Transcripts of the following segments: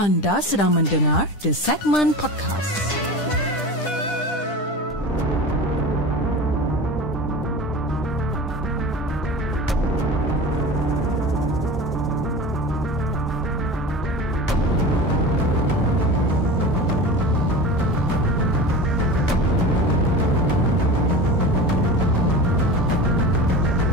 Anda sedang mendengar The Segment Podcast.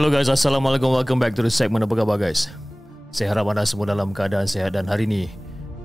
Hello guys, Assalamualaikum. Welcome back to the segment. Apa khabar guys? Saya harap anda semua dalam keadaan sehat. Dan hari ini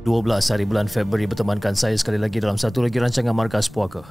12 hari bulan Februari Bertemankan saya sekali lagi Dalam satu lagi rancangan Markas Puaka.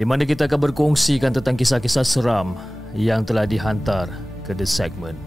Di mana kita akan berkongsikan Tentang kisah-kisah seram Yang telah dihantar ke the segment.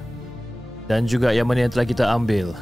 Dan juga yang mana yang telah kita ambil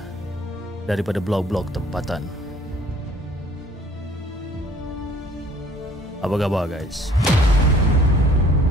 Daripada blog-blog tempatan. Apa khabar guys?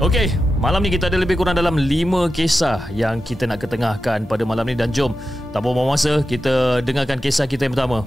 Okey, malam ni kita ada lebih kurang dalam 5 kisah yang kita nak ketengahkan pada malam ni dan jom tak buang masa kita dengarkan kisah kita yang pertama.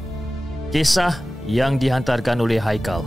Kisah yang dihantarkan oleh Haikal.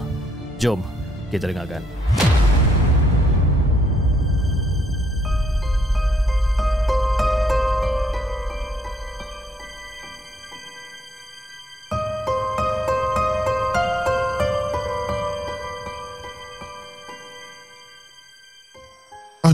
Jom kita dengarkan.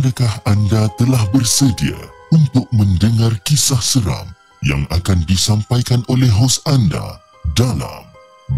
Adakah anda telah bersedia untuk mendengar kisah seram yang akan disampaikan oleh hos anda dalam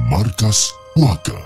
Markas Puaka?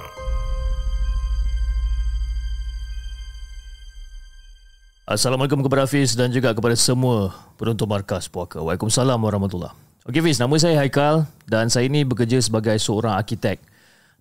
Assalamualaikum kepada Hafiz dan juga kepada semua penonton Markas Puaka. Waalaikumsalam warahmatullahi Okey Hafiz, nama saya Haikal dan saya ini bekerja sebagai seorang arkitek.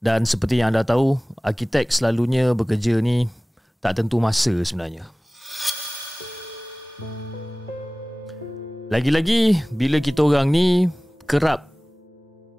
Dan seperti yang anda tahu, arkitek selalunya bekerja ni tak tentu masa sebenarnya. Lagi-lagi bila kita orang ni kerap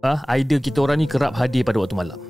ha, idea kita orang ni kerap hadir pada waktu malam.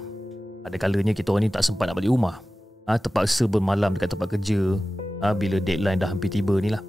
Ada kalanya kita orang ni tak sempat nak balik rumah. Ah ha, terpaksa bermalam dekat tempat kerja ha, bila deadline dah hampir tiba ni lah.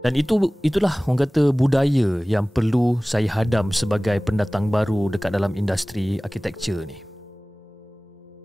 Dan itu itulah orang kata budaya yang perlu saya hadam sebagai pendatang baru dekat dalam industri architecture ni.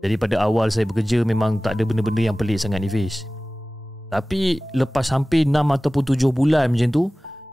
Jadi pada awal saya bekerja memang tak ada benda-benda yang pelik sangat ni Fiz. Tapi lepas hampir 6 ataupun 7 bulan macam tu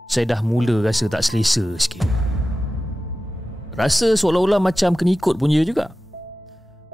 Saya dah mula rasa tak selesa sikit. Rasa seolah-olah macam kena ikut pun dia juga.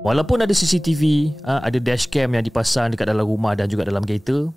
Walaupun ada CCTV ha, Ada dashcam yang dipasang dekat dalam rumah dan juga dalam kereta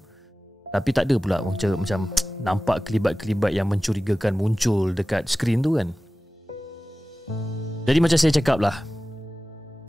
Tapi tak ada pula macam, macam Nampak kelibat-kelibat yang mencurigakan muncul dekat skrin tu kan. Jadi macam saya cakap lah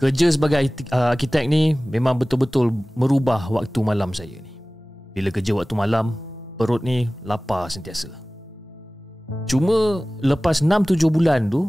Kerja sebagai arkitek ni memang betul-betul merubah waktu malam saya ni bila kerja waktu malam, perut ni lapar sentiasa. Cuma lepas 6-7 bulan tu,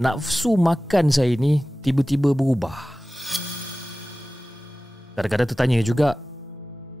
nafsu makan saya ni tiba-tiba berubah. Kadang-kadang tertanya juga,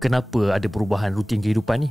kenapa ada perubahan rutin kehidupan ni?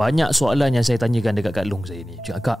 Banyak soalan yang saya tanyakan dekat Kak Long saya ni. Cakap, Kak,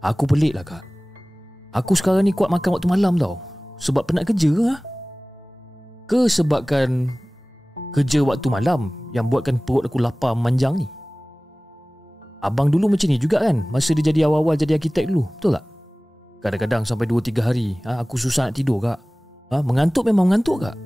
aku pelik lah Kak. Aku sekarang ni kuat makan waktu malam tau. Sebab penat kerja lah. Ke sebabkan kerja waktu malam yang buatkan perut aku lapar manjang ni. Abang dulu macam ni juga kan masa dia jadi awal-awal jadi arkitek dulu, betul tak? Kadang-kadang sampai 2-3 hari ha, aku susah nak tidur kak. Ha, mengantuk memang mengantuk kak.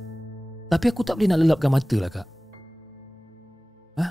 Tapi aku tak boleh nak lelapkan mata lah kak. Ha?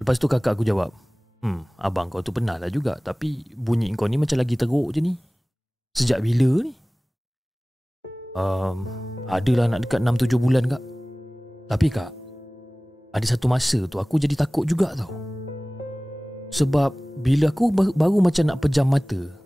Lepas tu kakak aku jawab, Hmm, abang kau tu pernah lah juga Tapi bunyi kau ni macam lagi teruk je ni Sejak bila ni? Um, adalah nak dekat 6-7 bulan kak Tapi kak Ada satu masa tu aku jadi takut juga tau. Sebab Bila aku baru macam nak pejam mata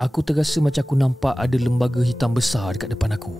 Aku terasa macam aku nampak ada lembaga hitam besar dekat depan aku.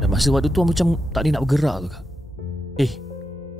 Dan masa waktu tu aku macam tak boleh nak bergerak tu kak. Eh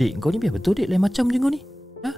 Dik kau ni biar betul dik lain macam macam kau ni. Ha?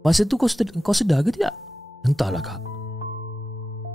Masa tu kau sedar, kau sedar ke tidak? Entahlah kak.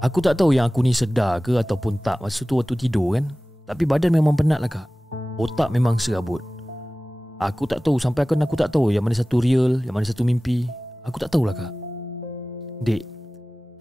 Aku tak tahu yang aku ni sedar ke ataupun tak Masa tu waktu tidur kan? Tapi badan memang penat lah kak Otak memang serabut. Aku tak tahu sampai akan aku tak tahu yang mana satu real, yang mana satu mimpi. Aku tak tahulah kak. Dek,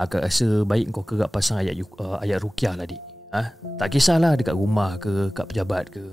aku rasa baik kau kerap pasang ayat uh, ayat rukyah lah dik. Ha? Tak kisahlah dekat rumah ke, kat pejabat ke.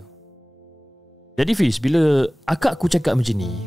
Jadi Fiz, bila akak aku cakap macam ni,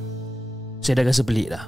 saya dah rasa pelik dah.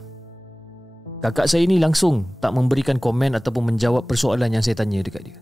Kakak saya ni langsung tak memberikan komen ataupun menjawab persoalan yang saya tanya dekat dia.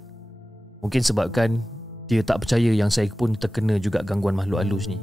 Mungkin sebabkan dia tak percaya yang saya pun terkena juga gangguan makhluk halus ni.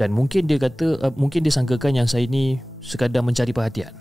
Dan mungkin dia kata, uh, mungkin dia sangkakan yang saya ni sekadar mencari perhatian.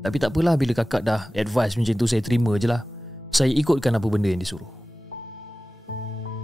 Tapi tak apalah bila kakak dah advice macam tu saya terima je lah. Saya ikutkan apa benda yang disuruh.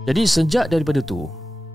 Jadi sejak daripada tu,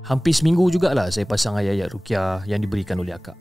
hampir seminggu jugalah saya pasang ayat-ayat rukyah yang diberikan oleh akak.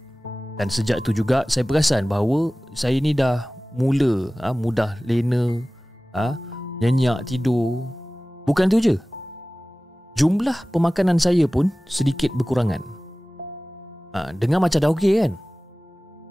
Dan sejak tu juga saya perasan bahawa saya ni dah mula ha, mudah lena, ha, nyenyak tidur. Bukan tu je. Jumlah pemakanan saya pun sedikit berkurangan. Ha, dengar macam dah okey kan?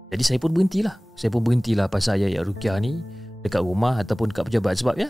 Jadi saya pun berhentilah. Saya pun berhentilah pasal ayat-ayat rukyah ni dekat rumah ataupun dekat pejabat sebab ya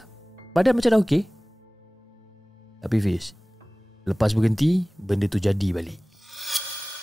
badan macam dah okey. Tapi Fiz, lepas berhenti, benda tu jadi balik.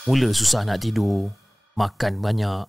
Mula susah nak tidur, Makan banyak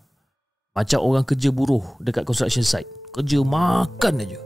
Macam orang kerja buruh Dekat construction site Kerja makan aja.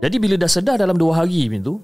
Jadi bila dah sedar dalam dua hari macam tu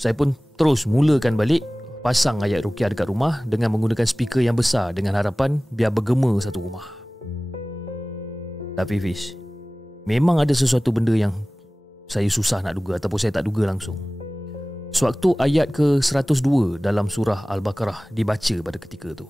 Saya pun terus mulakan balik Pasang ayat rukiah dekat rumah Dengan menggunakan speaker yang besar Dengan harapan biar bergema satu rumah Tapi Fish Memang ada sesuatu benda yang Saya susah nak duga Ataupun saya tak duga langsung Sewaktu ayat ke 102 dalam surah Al-Baqarah dibaca pada ketika itu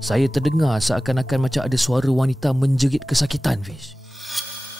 saya terdengar seakan-akan macam ada suara wanita menjerit kesakitan Fiz.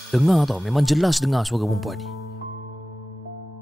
Dengar tau, memang jelas dengar suara perempuan ni.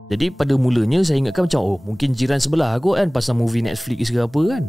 Jadi pada mulanya saya ingatkan macam oh mungkin jiran sebelah aku kan pasal movie Netflix ke apa kan.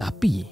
Tapi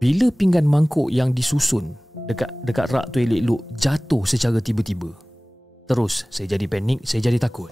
bila pinggan mangkuk yang disusun dekat dekat rak toilet Luke jatuh secara tiba-tiba. Terus saya jadi panik, saya jadi takut.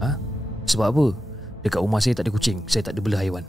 Ha? Sebab apa? Dekat rumah saya tak ada kucing, saya tak ada bela haiwan.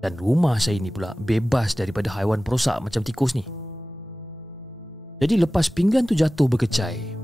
Dan rumah saya ni pula bebas daripada haiwan perosak macam tikus ni. Jadi lepas pinggan tu jatuh berkecai,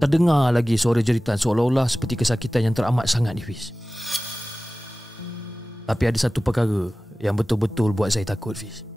terdengar lagi suara jeritan seolah-olah seperti kesakitan yang teramat sangat ni Fiz. Tapi ada satu perkara yang betul-betul buat saya takut Fiz.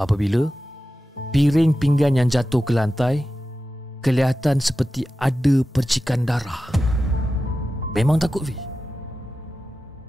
Apabila piring pinggan yang jatuh ke lantai kelihatan seperti ada percikan darah. Memang takut Fiz.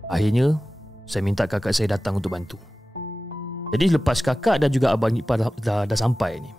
Akhirnya saya minta kakak saya datang untuk bantu. Jadi lepas kakak dan juga abang ipar dah, dah, dah sampai ni.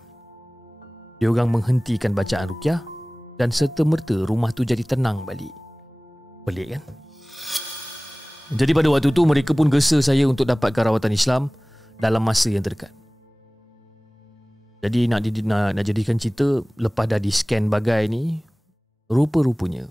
Dia orang menghentikan bacaan rukyah dan serta-merta rumah tu jadi tenang balik. Pelik kan? Jadi pada waktu tu mereka pun gesa saya untuk dapatkan rawatan Islam dalam masa yang terdekat. Jadi nak, nak, nak jadikan cerita lepas dah di scan bagai ni rupa-rupanya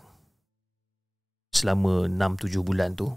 selama 6-7 bulan tu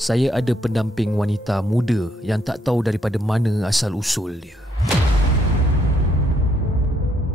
saya ada pendamping wanita muda yang tak tahu daripada mana asal usul dia.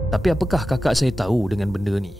Tapi apakah kakak saya tahu dengan benda ni?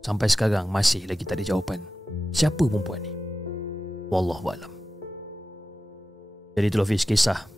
Sampai sekarang masih lagi tak ada jawapan. Siapa perempuan ni? Wallahualam. Jadi itulah Hafiz kisah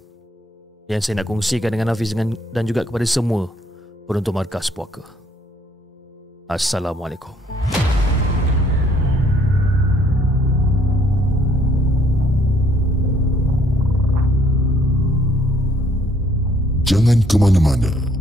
yang saya nak kongsikan dengan Hafiz dan juga kepada semua penonton markas puaka. Assalamualaikum. Jangan ke mana-mana.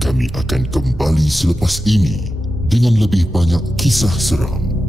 Kami akan kembali selepas ini dengan lebih banyak kisah seram.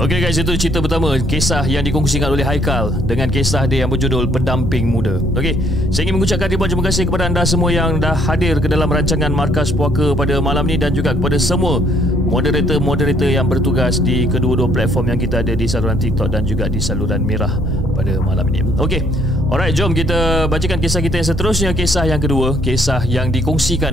Okey guys, itu cerita pertama Kisah yang dikongsikan oleh Haikal Dengan kisah dia yang berjudul Pendamping Muda. Okey, saya ingin mengucapkan ribuan terima kasih kepada anda semua Yang dah hadir ke dalam rancangan Markas Puaka pada malam ni Dan juga kepada semua moderator-moderator yang bertugas Di kedua-dua platform yang kita ada Di saluran TikTok dan juga di saluran Merah Pada malam ini. Okey, alright jom kita bacakan kisah kita yang seterusnya. Kisah yang kedua Kisah yang dikongsikan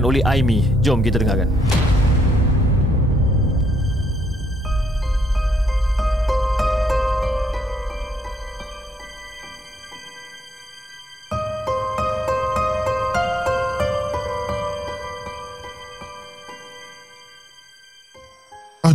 oleh Aimi. Jom kita dengarkan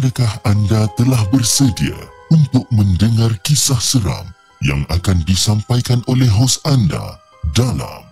Adakah anda telah bersedia untuk mendengar kisah seram yang akan disampaikan oleh hos anda dalam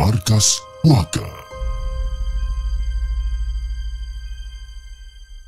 Markas Puaka?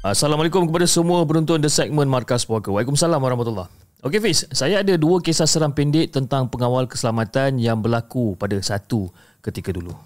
Assalamualaikum kepada semua penonton The Segment Markas Puaka. Waalaikumsalam warahmatullahi Okey Fiz, saya ada dua kisah seram pendek tentang pengawal keselamatan yang berlaku pada satu ketika dulu.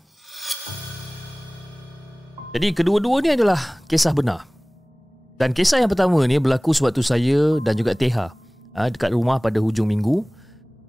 Jadi kedua-dua ni adalah kisah benar. Dan kisah yang pertama ni berlaku sewaktu saya dan juga Teha ha, dekat rumah pada hujung minggu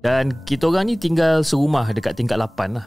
dan kita orang ni tinggal serumah dekat tingkat 8 lah.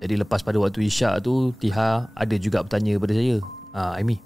Jadi lepas pada waktu isyak tu Tiha ada juga bertanya kepada saya, ah Aimi,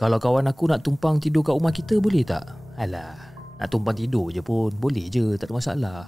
kalau kawan aku nak tumpang tidur kat rumah kita boleh tak? Alah, nak tumpang tidur je pun boleh je, tak ada masalah.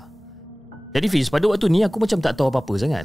Jadi Fiz, pada waktu ni aku macam tak tahu apa-apa sangat.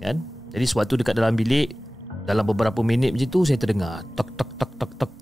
Kan? Jadi sewaktu dekat dalam bilik, dalam beberapa minit macam tu saya terdengar tok tok tok tok tok.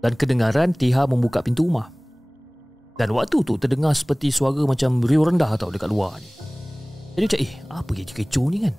Dan kedengaran Tiha membuka pintu rumah. Dan waktu tu terdengar seperti suara macam riuh rendah tau dekat luar ni. Jadi macam eh apa kecoh-kecoh ni kan?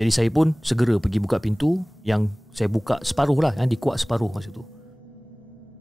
Jadi saya pun segera pergi buka pintu yang saya buka separuh lah yang dikuat separuh masa tu.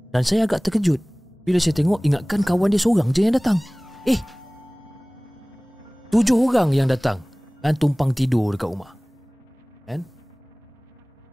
Dan saya agak terkejut bila saya tengok ingatkan kawan dia seorang je yang datang. Eh, tujuh orang yang datang dan tumpang tidur dekat rumah. Kan?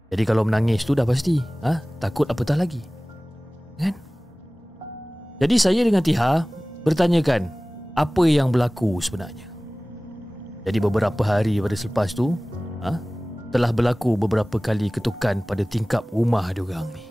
Jadi kalau menangis tu dah pasti, ha? takut apatah lagi. Kan? Jadi saya dengan Tiha bertanyakan apa yang berlaku sebenarnya. Jadi beberapa hari pada selepas tu, ha, telah berlaku beberapa kali ketukan pada tingkap rumah diorang ni.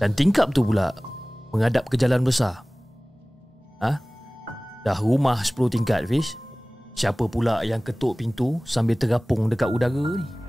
Dan tingkap tu pula menghadap ke jalan besar. Ha? Dah rumah 10 tingkat, Fish. Siapa pula yang ketuk pintu sambil terapung dekat udara ni?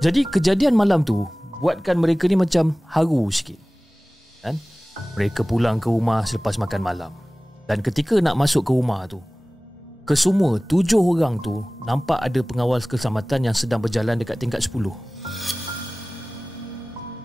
Jadi kejadian malam tu buatkan mereka ni macam haru sikit. Kan? Mereka pulang ke rumah selepas makan malam. Dan ketika nak masuk ke rumah tu, kesemua tujuh orang tu nampak ada pengawal keselamatan yang sedang berjalan dekat tingkat sepuluh.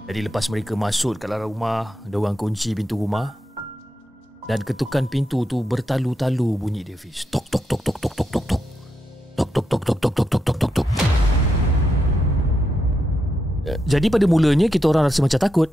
Jadi lepas mereka masuk ke dalam rumah, ada orang kunci pintu rumah dan ketukan pintu tu bertalu-talu bunyi dia Fiz. Tok tok tok tok tok tok tok tok. Tok tok tok tok tok tok tok tok tok tok. Jadi pada mulanya kita orang rasa macam takut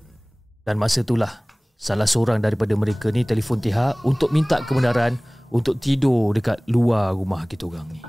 dan masa itulah Salah seorang daripada mereka ni telefon Tiha untuk minta kebenaran untuk tidur dekat luar rumah kita orang ni.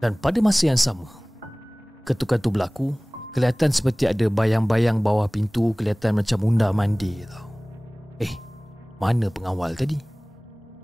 Dan pada masa yang sama, ketukan tu berlaku, kelihatan seperti ada bayang-bayang bawah pintu kelihatan macam undar mandi tau. Eh, mana pengawal tadi?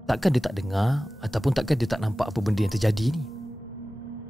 Takkan dia tak dengar ataupun takkan dia tak nampak apa benda yang terjadi ni?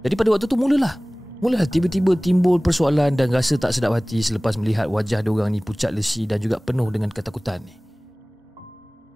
Jadi pada waktu tu mulalah Mulalah tiba-tiba timbul persoalan dan rasa tak sedap hati selepas melihat wajah diorang ni pucat lesi dan juga penuh dengan ketakutan ni.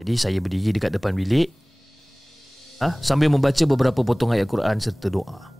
Jadi saya berdiri dekat depan bilik ha, sambil membaca beberapa potong ayat Quran serta doa.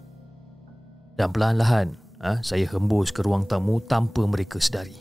Dan perlahan-lahan ha, saya hembus ke ruang tamu tanpa mereka sedari.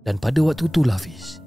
Dan pada waktu tu Hafiz,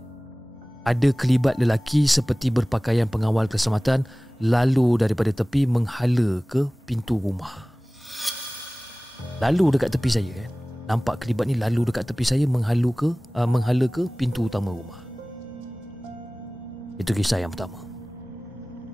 ada kelibat lelaki seperti berpakaian pengawal keselamatan lalu daripada tepi menghala ke pintu rumah. Lalu dekat tepi saya kan. Nampak kelibat ni lalu dekat tepi saya menghalu ke uh, menghala ke pintu utama rumah. Itu kisah yang pertama.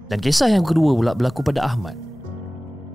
Dan kisah yang kedua pula berlaku pada Ahmad.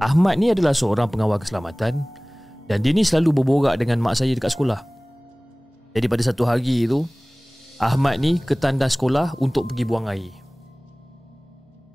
Ahmad ni adalah seorang pengawal keselamatan dan dia ni selalu berborak dengan mak saya dekat sekolah. Jadi pada satu hari tu Ahmad ni ke tandas sekolah untuk pergi buang air.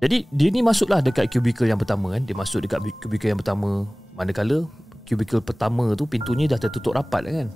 Jadi dia ni masuklah dekat kubikel yang pertama kan. Dia masuk dekat kubikel yang pertama. Manakala kubikel pertama tu pintunya dah tertutup rapat kan.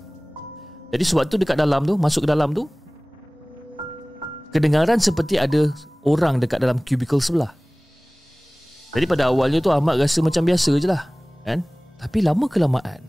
Jadi sewaktu dekat dalam tu, masuk ke dalam tu kedengaran seperti ada orang dekat dalam kubikel sebelah. Jadi pada awalnya tu Ahmad rasa macam biasa je lah kan. Tapi lama kelamaan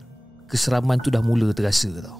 keseraman tu dah mula terasa tau.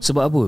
Sebab apa?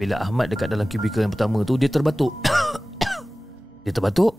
Bila Ahmad dekat dalam kubikel yang pertama tu dia terbatuk. Dia terbatuk.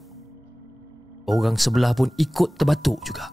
Orang sebelah pun ikut terbatuk juga.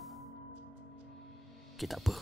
Okay tak apa.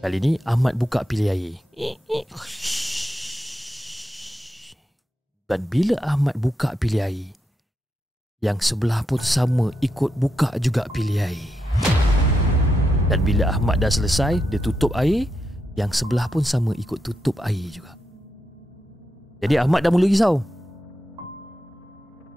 Kali ni Ahmad buka pilih air. Dan bila Ahmad buka pilih air Yang sebelah pun sama ikut buka juga pilih air. Dan bila Ahmad dah selesai Dia tutup air Yang sebelah pun sama ikut tutup air juga. Jadi Ahmad dah mula risau.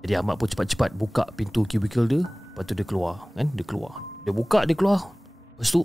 Jadi Ahmad pun cepat-cepat buka pintu cubicle dia. Lepas tu dia keluar kan? Dia keluar. Dia buka dia keluar. Lepas tu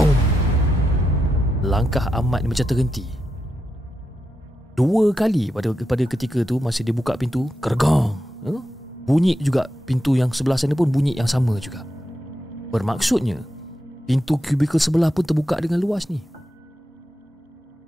oh, Langkah Ahmad ni macam terhenti. Dua kali pada pada ketika tu Masa dia buka pintu Kergang eh? Bunyi juga pintu yang sebelah sana pun Bunyi yang sama juga. Bermaksudnya Pintu kubikel sebelah pun terbuka dengan luas ni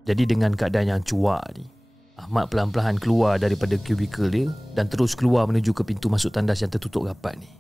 Jadi dengan keadaan yang cuak ni Ahmad pelan-pelan keluar daripada kubikel dia Dan terus keluar menuju ke pintu masuk tandas yang tertutup rapat ni.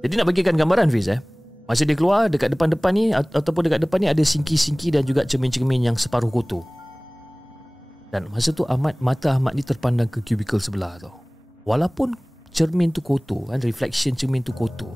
Jadi nak bagikan gambaran Fiz eh? Masa dia keluar dekat depan-depan ni Ataupun dekat depan ni ada singki-singki dan juga cermin-cermin yang separuh kotor. Dan masa tu Ahmad Mata Ahmad ni terpandang ke kubikel sebelah tau. Walaupun cermin tu kotor kan Reflection cermin tu kotor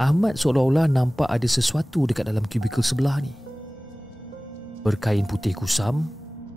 Ahmad seolah-olah nampak ada sesuatu dekat dalam kubikel sebelah ni. Berkain putih kusam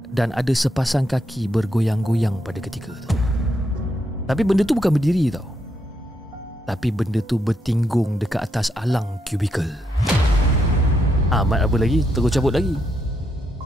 dan ada sepasang kaki bergoyang-goyang pada ketika tu. Tapi benda tu bukan berdiri tau. Tapi benda tu bertinggung dekat atas alang kubikel. Ahmad apa lagi? Terus cabut lagi.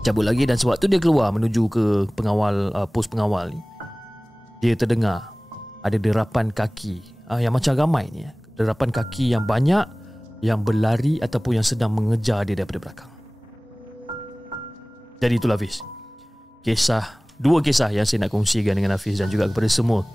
Cabut lagi dan sewaktu dia keluar menuju ke pengawal uh, pos pengawal ni. Dia terdengar ada derapan kaki uh, yang macam ramai ni. Eh derapan kaki yang banyak yang berlari ataupun yang sedang mengejar dia daripada belakang. Jadi itulah Hafiz. Kisah, dua kisah yang saya nak kongsikan dengan Hafiz dan juga kepada semua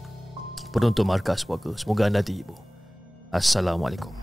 penonton markas puaka. Semoga anda terhibur. Assalamualaikum.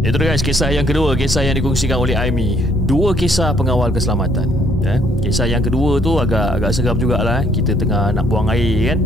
Itu guys, kisah yang kedua, kisah yang dikongsikan oleh Aimi. Dua kisah pengawal keselamatan. Eh? Kisah yang kedua tu agak agak seram jugalah. Eh? Kita tengah nak buang air kan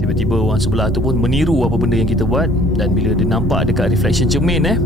tiba-tiba orang sebelah tu pun meniru apa benda yang kita buat dan bila dia nampak dekat reflection cermin eh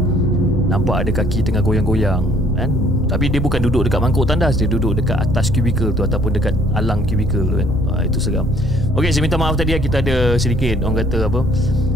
nampak ada kaki tengah goyang-goyang kan? Tapi dia bukan duduk dekat mangkuk tandas dia duduk dekat atas kubikel tu ataupun dekat alang kubikel tu kan? Ha, itu seram. Okey, saya minta maaf tadi ya, kita ada sedikit orang kata apa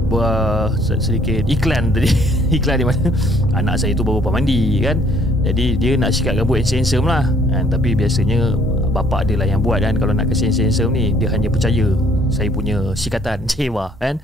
buat sedikit iklan tadi. Iklan di mana? Anak saya tu baru mandi kan? Jadi dia nak sikat rambut handsome lah kan? tapi biasanya bapak dia lah yang buat kan kalau nak kasi handsome ni dia hanya percaya saya punya sikatan cewa kan?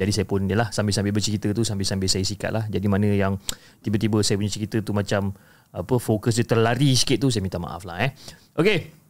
Jadi saya pun lah sambil-sambil bercerita tu sambil-sambil saya sikat lah jadi mana yang tiba-tiba saya punya cerita tu macam apa fokus dia terlari sikit tu saya minta maaf lah eh Okay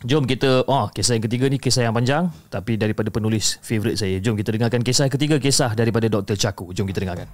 Jom kita oh kisah yang ketiga ni kisah yang panjang tapi daripada penulis favourite saya. Jom kita dengarkan kisah ketiga kisah daripada Dr. Chaku. Jom kita dengarkan.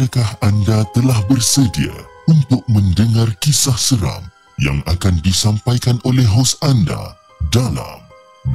Adakah anda telah bersedia untuk mendengar kisah seram yang akan disampaikan oleh hos anda dalam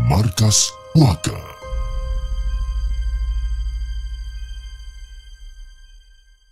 Markas Puaka?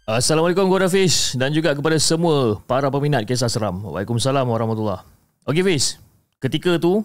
Assalamualaikum kepada Fiz dan juga kepada semua para peminat kisah seram. Waalaikumsalam warahmatullahi Okey Fiz, ketika tu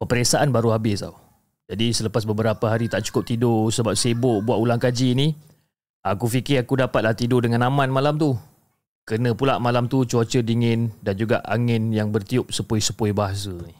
peperiksaan baru habis tau. Jadi selepas beberapa hari tak cukup tidur sebab sibuk buat ulang kaji ni, Aku fikir aku dapatlah tidur dengan aman malam tu. Kena pula malam tu cuaca dingin dan juga angin yang bertiup sepoi-sepoi bahasa ni.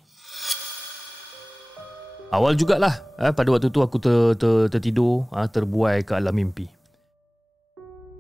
Awal jugalah eh, pada waktu tu aku ter, ter, tertidur eh, terbuai ke alam mimpi.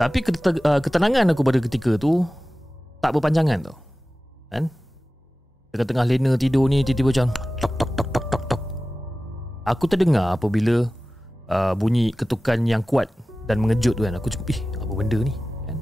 Tapi eh, ketenangan aku pada ketika tu tak berpanjangan tau. Kan? Tengah-tengah lena tidur ni tiba-tiba macam tok tok tok tok tok tok. Aku terdengar apabila uh, bunyi ketukan yang kuat dan mengejut tu kan. Aku cakap eh apa benda ni? Kan?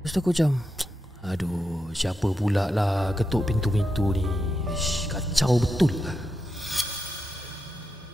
Lepas tu aku macam aduh siapa pula lah ketuk pintu-pintu ni? Ish, kacau betul lah.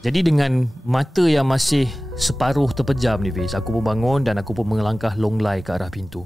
Jadi dengan mata yang masih separuh terpejam ni Fiz Aku pun bangun dan aku pun mengelangkah longlai ke arah pintu.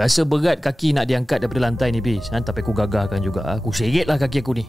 Rasa berat kaki nak diangkat daripada lantai ni Fiz ha? Tapi aku gagalkan juga. Aku seret lah kaki aku ni.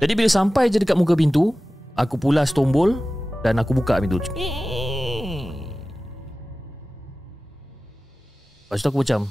Jadi bila sampai je dekat muka pintu Aku pulas tombol Dan aku buka pintu Lepas tu aku macam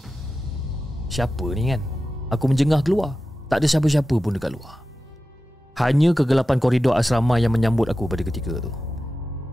Siapa ni kan? Aku menjengah keluar. Tak ada siapa-siapa pun dekat luar. Hanya kegelapan koridor asrama yang menyambut aku pada ketika tu.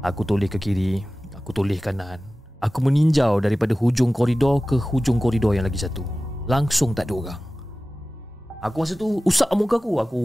Aku toleh ke kiri Aku toleh kanan. Aku meninjau daripada hujung koridor ke hujung koridor yang lagi satu. Langsung tak ada orang. Aku masa tu usap muka aku. Aku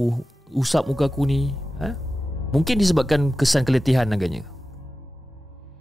usap muka aku ni ha? Mungkin disebabkan kesan keletihan agaknya.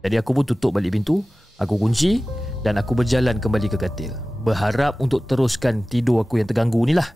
Jadi aku pun tutup balik pintu. Aku kunci dan aku berjalan kembali ke katil berharap untuk teruskan tidur aku yang terganggu ni lah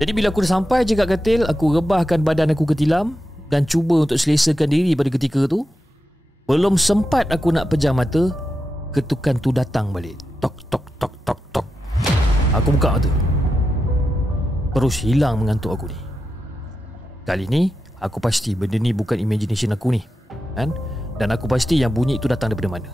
jadi bila aku dah sampai je kat katil aku rebahkan badan aku ke tilam dan cuba untuk selesakan diri pada ketika tu Belum sempat aku nak pejam mata, ketukan tu datang balik. Tok tok tok tok tok. Aku buka mata. Terus hilang mengantuk aku ni. Kali ni aku pasti benda ni bukan imagination aku ni. Kan? Dan aku pasti yang bunyi tu datang daripada mana.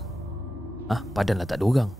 Ah, padanlah tak ada orang.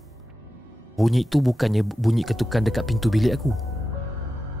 Bunyi tu bukannya bunyi ketukan dekat pintu bilik aku.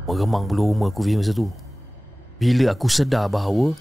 Meremang bulu rumah aku masa tu. Bila aku sedar bahawa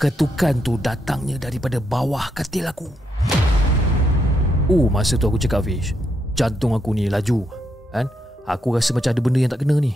ketukan tu datangnya daripada bawah katil aku. Oh, masa tu aku cakap Fish. Jantung aku ni laju. Kan? Aku rasa macam ada benda yang tak kena ni.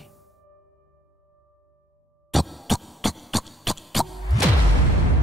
Tok, tok, tok, tok, tok.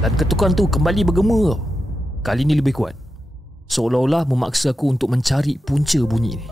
Dan ketukan tu kembali bergema. Kali ni lebih kuat. Seolah-olah memaksa aku untuk mencari punca bunyi ni.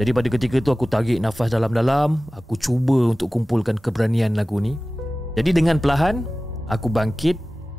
Jadi pada ketika tu aku tarik nafas dalam-dalam, aku cuba untuk kumpulkan keberanian aku ni. Jadi dengan perlahan, aku bangkit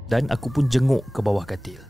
dan aku pun jenguk ke bawah katil.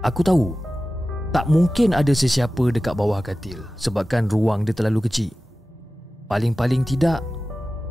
Aku tahu tak mungkin ada sesiapa dekat bawah katil sebabkan ruang dia terlalu kecil. Paling-paling tidak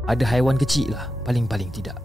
ada haiwan kecil lah, paling-paling tidak.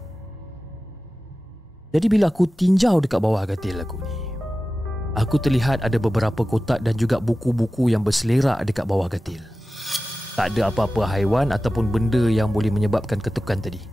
Jadi bila aku tinjau dekat bawah katil aku ni, aku terlihat ada beberapa kotak dan juga buku-buku yang berselerak dekat bawah katil. Tak ada apa-apa haiwan ataupun benda yang boleh menyebabkan ketukan tadi.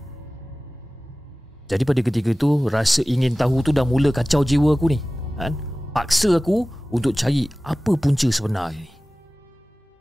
Jadi pada ketika itu, rasa ingin tahu tu dah mula kacau jiwa aku ni. Kan? Paksa aku untuk cari apa punca sebenar ni.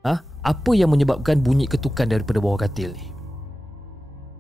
Ha? Apa yang menyebabkan bunyi ketukan daripada bawah katil ni?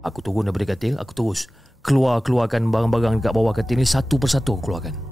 Aku turun daripada katil, aku terus keluar-keluarkan barang-barang dekat bawah katil ni satu persatu aku keluarkan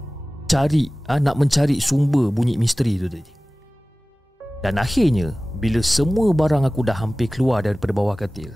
cari ha, nak mencari sumber bunyi misteri tu tadi. Dan akhirnya bila semua barang aku dah hampir keluar daripada bawah katil,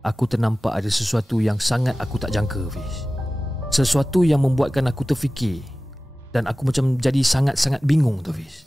aku ternampak ada sesuatu yang sangat aku tak jangka, Fiz. Sesuatu yang membuatkan aku terfikir dan aku macam jadi sangat-sangat bingung tu, Fiz.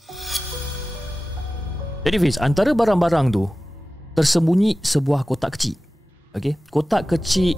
Jadi Fiz, antara barang-barang tu tersembunyi sebuah kotak kecil. Okey, kotak kecil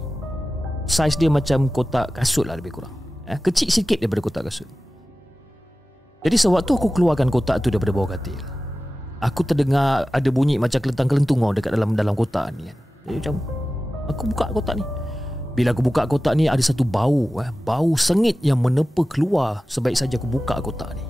saiz dia macam kotak kasut lah lebih kurang. Eh, Kecil sikit daripada kotak kasut. Jadi sewaktu aku keluarkan kotak tu daripada bawah katil Aku terdengar ada bunyi macam kelentang-kelentung dekat dalam dalam kotak ni kan. Jadi macam Aku buka kotak ni. Bila aku buka kotak ni ada satu bau eh, Bau sengit yang menepa keluar Sebaik saja aku buka kotak ni.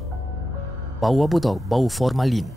Bau apa tau? Bau formalin.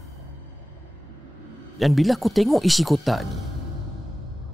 Dan bila aku tengok isi kotak ni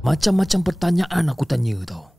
Macam-macam pertanyaan aku tanya tau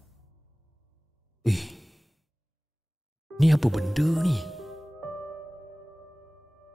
Eh Ni apa benda ni?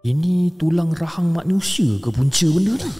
Ini tulang rahang manusia ke punca benda ni?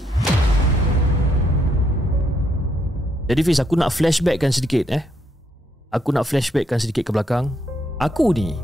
Jadi Fiz, aku nak flashbackkan sedikit eh. Aku nak flashbackkan sedikit ke belakang. Aku ni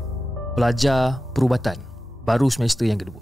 pelajar perubatan baru semester yang kedua.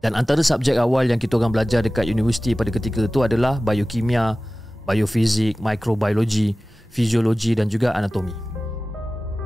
Dan antara subjek awal yang kita orang belajar dekat universiti pada ketika itu adalah biokimia, biofizik, mikrobiologi, fiziologi dan juga anatomi.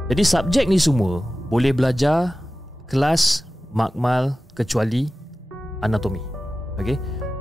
Jadi subjek ni semua boleh belajar kelas makmal kecuali anatomi. Okey.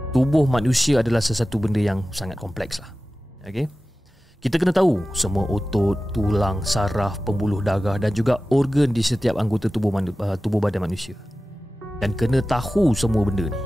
Tubuh manusia adalah sesuatu benda yang sangat kompleks lah. Okey. Kita kena tahu semua otot, tulang, saraf, pembuluh darah dan juga organ di setiap anggota tubuh uh, tubuh badan manusia. Dan kena tahu semua benda ni.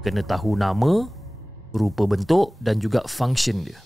Kena tahu nama, rupa bentuk dan juga function dia.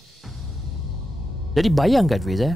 Jadi bayangkan Fiz eh,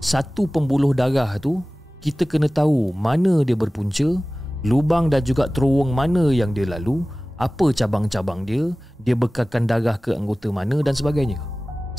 satu pembuluh darah tu kita kena tahu mana dia berpunca, lubang dan juga terowong mana yang dia lalu, apa cabang-cabang dia, dia bekalkan darah ke anggota mana dan sebagainya.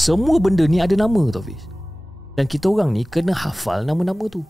Semua benda ni ada nama tau Fiz. Dan kita orang ni kena hafal nama-nama tu.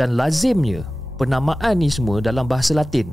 Dan lazimnya penamaan ni semua dalam bahasa Latin.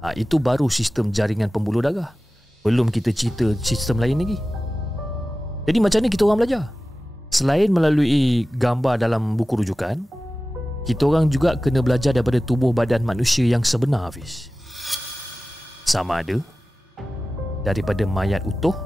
Ha, itu baru sistem jaringan pembuluh darah. Belum kita cerita sistem lain lagi. Jadi macam ni kita orang belajar? Selain melalui gambar dalam buku rujukan, kita orang juga kena belajar daripada tubuh badan manusia yang sebenar, Hafiz. Sama ada daripada mayat utuh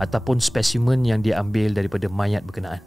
ataupun spesimen yang diambil daripada mayat berkenaan.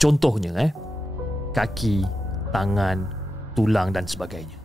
Contohnya, eh, kaki, tangan, tulang dan sebagainya.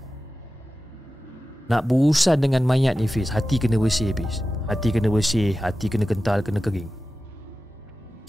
Nak berurusan dengan mayat ni, Fiz, hati kena bersih, Fiz. Hati kena bersih, hati kena kental, kena kering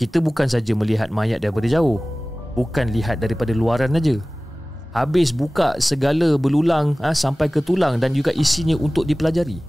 kita bukan saja melihat mayat daripada jauh bukan lihat daripada luaran saja habis buka segala belulang ha, sampai ke tulang dan juga isinya untuk dipelajari.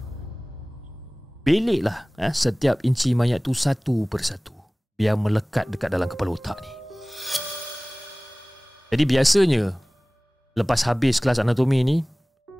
Beliklah ha, setiap inci mayat tu satu persatu. Biar melekat dekat dalam kepala otak ni. Jadi biasanya lepas habis kelas anatomi ni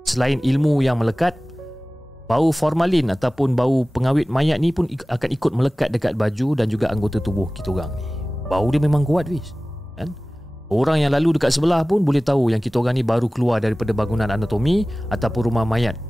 selain ilmu yang melekat bau formalin ataupun bau pengawet mayat ni pun akan ikut melekat dekat baju dan juga anggota tubuh kita orang ni. Bau dia memang kuat Fiz. Kan? Orang yang lalu dekat sebelah pun boleh tahu yang kita orang ni baru keluar daripada bangunan anatomi ataupun rumah mayat.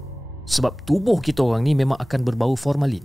Sebab tubuh kita orang ni memang akan berbau formalin.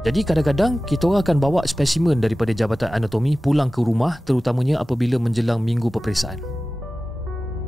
Jadi kadang-kadang kita orang akan bawa spesimen daripada jabatan anatomi pulang ke rumah terutamanya apabila menjelang minggu peperiksaan.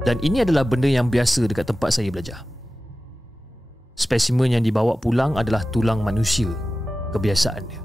Dan ini adalah benda yang biasa dekat tempat saya belajar. Spesimen yang dibawa pulang adalah tulang manusia. Kebiasaan dia.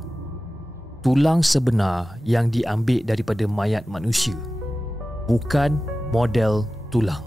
Tulang sebenar yang diambil daripada mayat manusia. Bukan model tulang.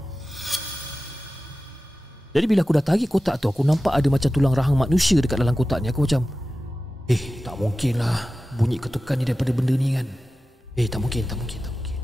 Jadi bila aku dah tarik kotak tu Aku nampak ada macam tulang rahang manusia Dekat dalam kotak ni Aku macam Eh tak mungkin lah Bunyi ketukan ni daripada benda ni kan Eh tak mungkin tak mungkin tak mungkin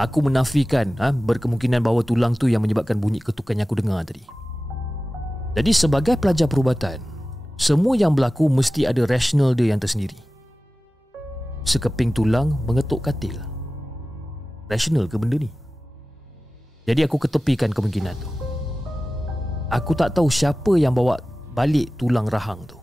Aku menafikan ha, Berkemungkinan bahawa tulang tu Yang menyebabkan bunyi ketukan yang aku dengar tadi Jadi sebagai pelajar perubatan Semua yang berlaku Mesti ada rasional dia yang tersendiri. Sekeping tulang Mengetuk katil. Rasional ke benda ni? Jadi aku ketepikan kemungkinan tu. Aku tak tahu siapa yang bawa balik tulang rahang tu.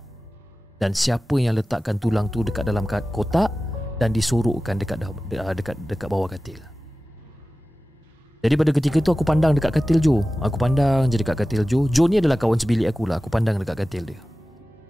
Dan siapa yang letakkan tulang tu dekat dalam kotak dan disorokkan dekat dekat dekat bawah katil. Jadi pada ketika tu aku pandang dekat katil Jo. Aku pandang je dekat katil Jo. Jo ni adalah kawan sebilik aku lah. Aku pandang dekat katil dia.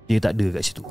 Dia tak ada kat situ.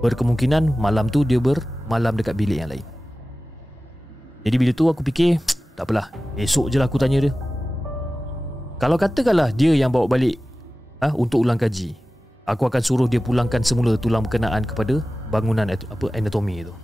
Berkemungkinan malam tu dia bermalam dekat bilik yang lain. Jadi bila tu aku fikir, tak apalah. Esok je lah aku tanya dia. Kalau katakanlah dia yang bawa balik ha, untuk ulang kaji, aku akan suruh dia pulangkan semula tulang berkenaan kepada bangunan apa anatomi itu.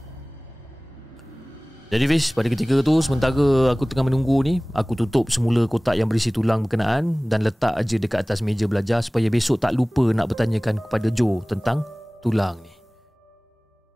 Jadi Fish, pada ketika tu sementara aku tengah menunggu ni, aku tutup semula kotak yang berisi tulang berkenaan dan letak aja dekat atas meja belajar supaya besok tak lupa nak bertanyakan kepada Joe tentang tulang ni.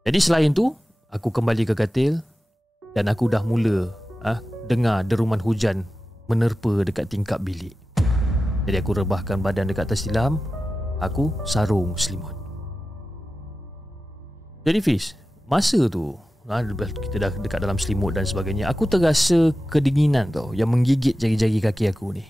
Jadi selain tu, aku kembali ke katil dan aku dah mula ah dengar deruman hujan menerpa dekat tingkap bilik. Jadi aku rebahkan badan dekat atas tilam Aku sarung selimut Jadi Fiz Masa tu ha, Kita dah dekat dalam selimut dan sebagainya. Aku terasa kedinginan tau Yang menggigit jari-jari kaki aku ni.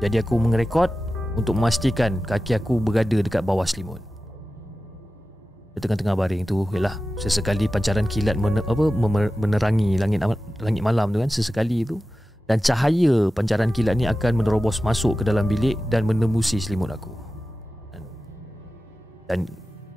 Jadi aku mengerekod Untuk memastikan kaki aku berada dekat bawah selimut. Di tengah-tengah baring tu Yalah Sesekali pancaran kilat mener, apa, menerangi langit, langit malam tu kan Sesekali tu. Dan cahaya pancaran kilat ni akan menerobos masuk ke dalam bilik dan menembusi selimut aku. Dan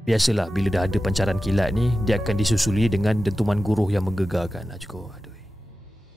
biasalah bila dah ada pancaran kilat ni dia akan disusuli dengan dentuman guruh yang menggegarkan. Ah cukup aduh.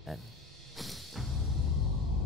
Dan,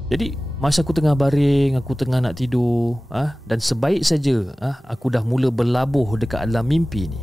jadi masa aku tengah baring, aku tengah nak tidur, ah dan sebaik saja ah aku dah mula berlabuh dekat alam mimpi ni.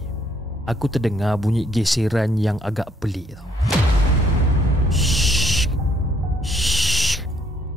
Aku terdengar bunyi geseran yang agak pelik tau.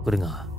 Aku dengar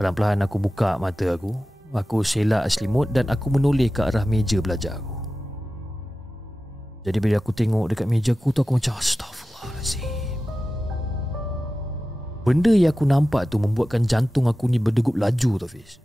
Pelan-pelan aku buka mata aku Aku selak selimut dan aku menoleh ke arah meja belajar aku Jadi bila aku tengok dekat meja aku tu aku macam Astaghfirullahaladzim Benda yang aku nampak tu membuatkan jantung aku ni berdegup laju tu Fiz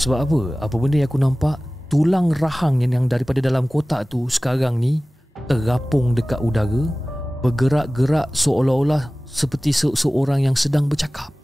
Sebab apa? Apa benda yang aku nampak? Tulang rahang yang daripada dalam kotak tu sekarang ni Terapung dekat udara Bergerak-gerak seolah-olah seperti se- seorang yang sedang bercakap.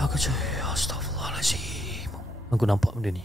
Aku cakap, astagfirullahaladzim. Aku nampak benda ni.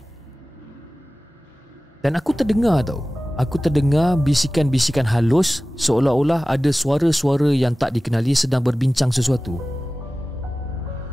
Dan aku terdengar tau. Aku terdengar bisikan-bisikan halus seolah-olah ada suara-suara yang tak dikenali sedang berbincang sesuatu.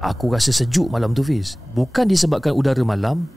Aku rasa sejuk malam tu Fiz. Bukan disebabkan udara malam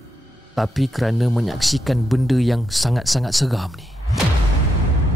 tapi kerana menyaksikan benda yang sangat-sangat seram ni.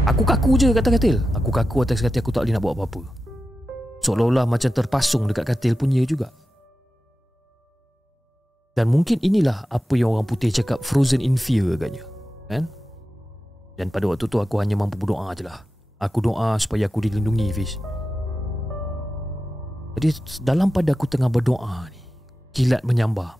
Aku kaku je kata katil Aku kaku atas katil aku tak boleh nak buat apa-apa Seolah-olah macam terpasung dekat katil punya juga Dan mungkin inilah apa yang orang putih cakap frozen in fear agaknya Kan? Dan pada waktu tu aku hanya mampu berdoa je lah Aku doa supaya aku dilindungi Fiz Jadi dalam pada aku tengah berdoa ni Kilat menyambar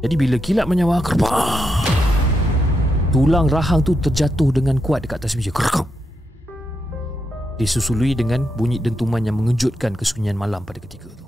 Jadi bila kilat menyambar Kerbang Tulang rahang tu terjatuh dengan kuat dekat atas meja. Kerekam. Disusului dengan bunyi dentuman yang mengejutkan kesunyian malam pada ketika itu.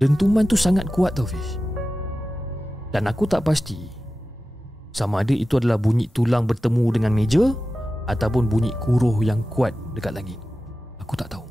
Dentuman tu sangat kuat tau Fish. Dan aku tak pasti sama ada itu adalah bunyi tulang bertemu dengan meja ataupun bunyi kuruh yang kuat dekat langit. Aku tak tahu.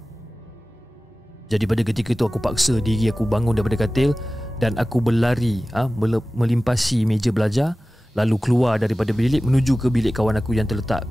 Jadi pada ketika itu aku paksa diri aku bangun daripada katil dan aku berlari ha, melimpasi meja belajar lalu keluar daripada bilik menuju ke bilik kawan aku yang terletak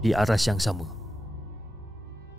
di aras yang sama.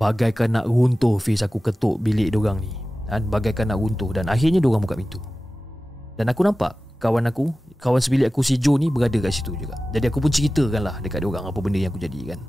Bagaikan nak runtuh Fiz aku ketuk bilik diorang ni. Dan bagaikan nak runtuh dan akhirnya diorang buka pintu. Dan aku nampak kawan aku, kawan sebilik aku si Joe ni berada kat situ juga. Jadi aku pun ceritakan lah dekat diorang apa benda yang aku jadikan.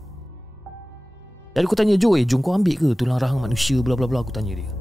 Jadi aku tanya Joe, eh Joe kau ambil ke tulang rahang manusia bla bla bla aku tanya dia.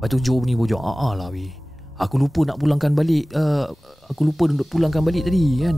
Lepas tu Joe ni bojong Ah lah weh Aku lupa nak pulangkan balik uh, Aku lupa nak pulangkan balik tadi kan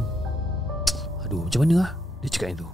Aduh macam mana lah Dia cakap itu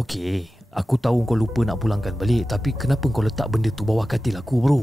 Okey Aku tahu kau lupa nak pulangkan balik Tapi kenapa kau letak benda tu bawah katil aku bro?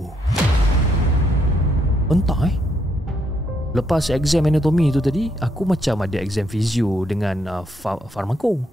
Entah eh? Lepas exam anatomi tu tadi Aku macam ada exam fizio Dengan uh, farmako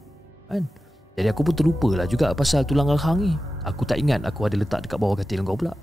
Kan? Jadi aku pun terlupa lah juga Pasal tulang rahang ni. Aku tak ingat aku ada letak dekat bawah katil kau pula.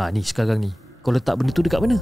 Ha ni sekarang ni. Kau letak benda tu dekat mana?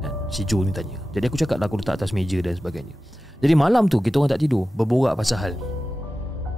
Dan si Joe ni tanya. Jadi aku cakap lah aku letak atas meja dan sebagainya. Jadi malam tu kita orang tak tidur. Berborak pasal hal ni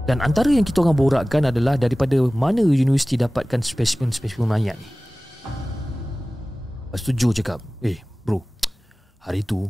Dan antara yang kita orang borakkan adalah Daripada mana universiti dapatkan spesimen-spesimen mayat ni Lepas tu Joe cakap Eh bro Hari tu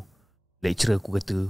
Lecturer aku kata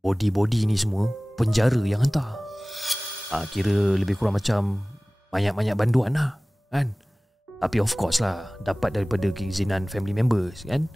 Body-body ni semua Penjara yang hantar. Ha, Kira lebih kurang macam banyak-banyak banduan lah kan? Tapi of course lah dapat daripada keizinan family members kan?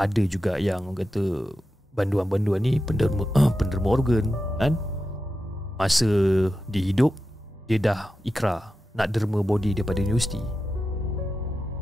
Ada juga yang kata banduan-banduan ni penderma, penderma organ kan masa dia hidup dia dah ikrar nak derma body daripada universiti.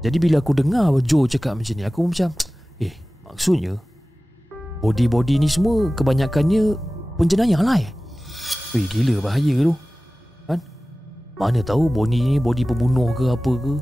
Jadi bila aku dengar Joe cakap macam ni aku macam eh maksudnya body-body ni semua kebanyakannya penjenayah lah eh. Weh gila bahaya tu. Mana tahu Bonnie ni body pembunuh ke apa ke.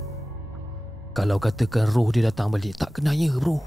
Kalau katakan roh dia datang balik Tak kena ya bro.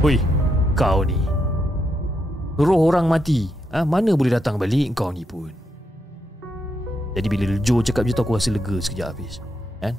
Oi, kau ni. Roh orang mati ha, Mana boleh datang balik kau ni pun Jadi bila Joe cakap macam tu Aku rasa lega sekejap habis kan?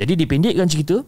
Jadi dipendekkan cerita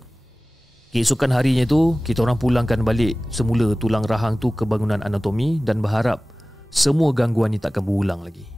Keesokan harinya tu Kita orang pulangkan balik Semula tulang rahang tu ke bangunan anatomi Dan berharap Semua gangguan ni takkan berulang lagi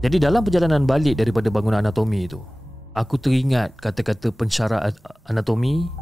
jadi dalam perjalanan balik daripada bangunan anatomi itu, aku teringat kata-kata pensyarah anatomi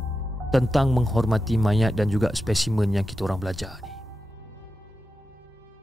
tentang menghormati mayat dan juga spesimen yang kita orang belajar ni.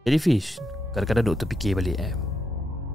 Jadi Fish, kadang-kadang doktor fikir balik eh.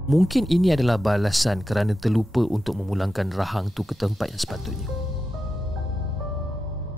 Mungkin ini adalah balasan kerana terlupa untuk memulangkan rahang tu ke tempat yang sepatutnya.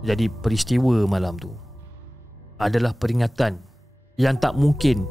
Jadi peristiwa malam tu adalah peringatan yang tak mungkin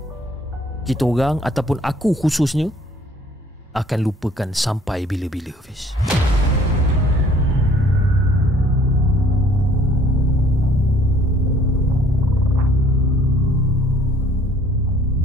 kita orang ataupun aku khususnya akan lupakan sampai bila-bila Fiz.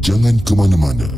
Jangan ke mana-mana.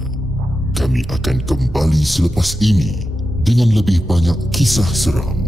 Kami akan kembali selepas ini dengan lebih banyak kisah seram.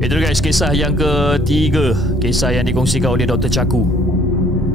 Itu guys kisah yang ketiga Kisah yang dikongsikan oleh Dr. Chaku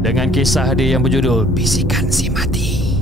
Dengan kisah dia yang berjudul Bisikan si mati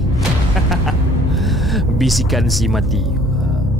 Bisikan si mati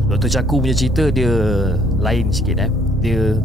Dr. Chaku punya cerita dia lain sikit eh Dia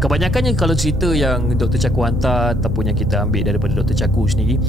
Kebanyakannya kalau cerita yang Dr. Chaku hantar Ataupun yang kita ambil daripada Dr. Chaku sendiri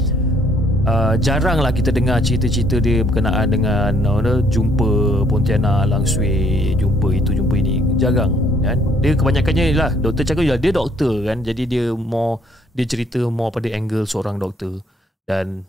uh, Jaranglah kita dengar cerita-cerita dia Berkenaan dengan uh, Jumpa Pontianak Langsui Jumpa itu, jumpa ini Jarang kan dia kebanyakannya lah doktor cakap dia doktor kan jadi dia more dia cerita more pada angle seorang doktor dan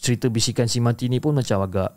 cerita bisikan si mati ni pun macam agak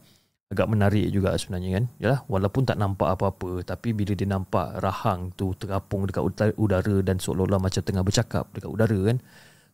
agak menarik juga sebenarnya kan yalah walaupun tak nampak apa-apa tapi bila dia nampak rahang tu terapung dekat udara dan seolah-olah macam tengah bercakap dekat udara kan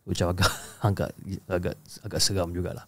macam agak agak agak agak seram jugalah.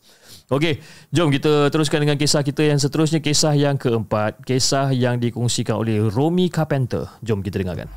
Okey, jom kita teruskan dengan kisah kita yang seterusnya kisah yang keempat, kisah yang dikongsikan oleh Romy Carpenter. Jom kita dengarkan.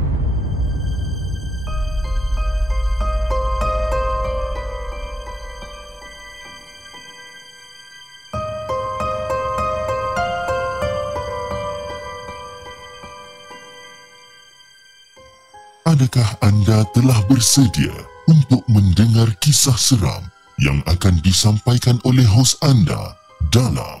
Adakah anda telah bersedia untuk mendengar kisah seram yang akan disampaikan oleh hos anda dalam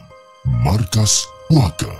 Markas Puaka?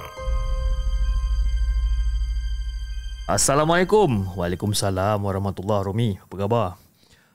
Assalamualaikum. Waalaikumsalam warahmatullahi Romi. Apa khabar?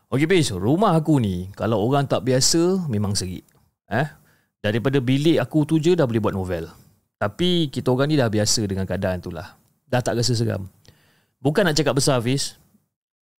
Okey, Pis. Rumah aku ni, kalau orang tak biasa, memang serik. Eh? Daripada bilik aku tu je dah boleh buat novel. Tapi kita orang ni dah biasa dengan keadaan tu lah. Dah tak rasa seram. Bukan nak cakap besar, Hafiz.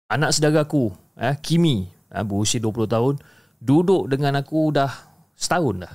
Anak saudara aku, eh, Kimi, eh, berusia 20 tahun, duduk dengan aku dah setahun dah.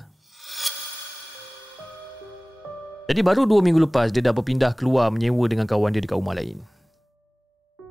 Jadi baru dua minggu lepas dia dah berpindah keluar menyewa dengan kawan dia dekat rumah lain.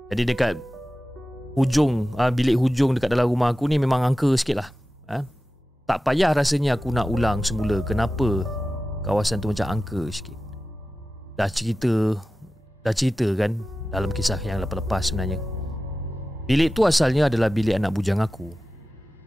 Jadi dekat hujung uh, bilik hujung dekat dalam rumah aku ni memang angka sikit lah. Ha? Tak payah rasanya aku nak ulang semula kenapa kawasan tu macam angka sikit. Dah cerita dah cerita kan dalam kisah yang lepas-lepas sebenarnya. Bilik tu asalnya adalah bilik anak bujang aku.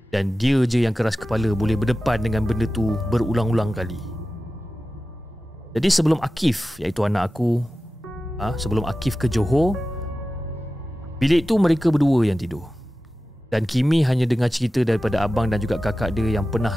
Dan dia je yang keras kepala boleh berdepan dengan benda tu berulang-ulang kali. Jadi sebelum Akif iaitu anak aku ha, sebelum Akif ke Johor bilik tu mereka berdua yang tidur. Dan Kimi hanya dengar cerita daripada abang dan juga kakak dia yang pernah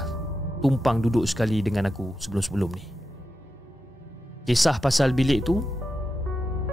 tumpang duduk sekali dengan aku sebelum-sebelum ni. Kisah pasal bilik tu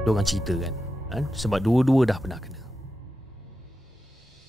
Diorang cerita kan ha? Sebab dua-dua dah pernah kena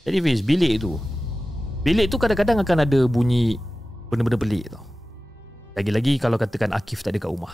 Jadi Fiz Bilik tu Bilik tu kadang-kadang akan ada bunyi Benda-benda pelik tau lagi-lagi kalau katakan Akif tak ada kat rumah.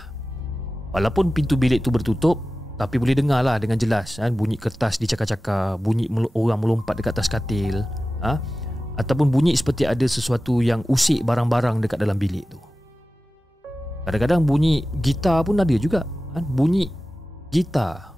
Walaupun pintu bilik tu bertutup, tapi boleh dengar lah dengan jelas kan? bunyi kertas dicakar-cakar, bunyi orang melompat dekat atas katil, ha? ataupun bunyi seperti ada sesuatu yang usik barang-barang dekat dalam bilik tu. Kadang-kadang bunyi gitar pun ada juga. Kan? Bunyi gitar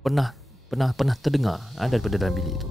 pernah pernah pernah terdengar ha? daripada dalam bilik tu.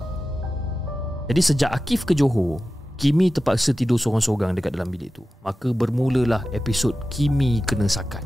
Jadi sejak Akif ke Johor, Kimi terpaksa tidur seorang-seorang dekat dalam bilik tu. Maka bermulalah episod Kimi kena sakat.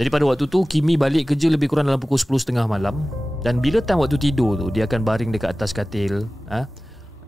Jadi pada waktu tu Kimi balik kerja lebih kurang dalam pukul 10.30 malam dan bila time waktu tidur tu dia akan baring dekat atas katil ha?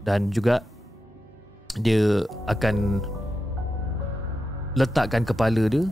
dan juga dia akan letakkan kepala dia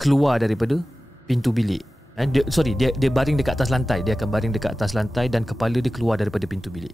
keluar daripada pintu bilik. Ha? Dia, sorry, dia, dia baring dekat atas lantai. Dia akan baring dekat atas lantai dan kepala dia keluar daripada pintu bilik.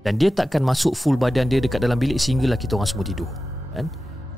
Dan dia takkan masuk full badan dia dekat dalam bilik sehinggalah kita orang semua tidur kan?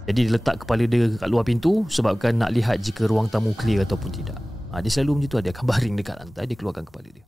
Jadi dia letak kepala dia kat luar pintu sebabkan nak lihat jika ruang tamu clear ataupun tidak. Ha, dia selalu macam tu. Dia akan baring dekat lantai dia keluarkan kepala dia.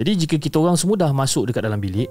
Jadi jika kita orang semua dah masuk dekat dalam bilik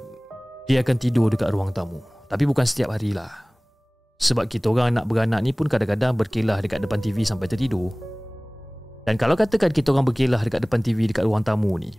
dia akan tidur dekat ruang tamu. Tapi bukan setiap hari lah sebab kita orang anak beranak ni pun kadang-kadang berkelah dekat depan TV sampai tertidur dan kalau katakan kita orang berkelah dekat depan TV dekat ruang tamu ni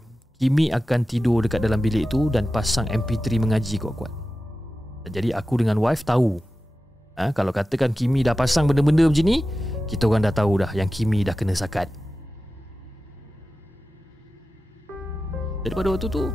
Kimi akan tidur dekat dalam bilik tu dan pasang MP3 mengaji kuat-kuat. Jadi aku dengan wife tahu. Ha, kalau katakan Kimi dah pasang benda-benda macam ni, kita orang dah tahu dah yang Kimi dah kena sakat. Daripada waktu tu,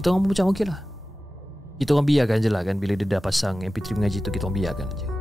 kita orang pun macam okey lah. Kita orang biarkan je lah kan bila dia dah pasang MP3 mengaji tu, kita orang biarkan je.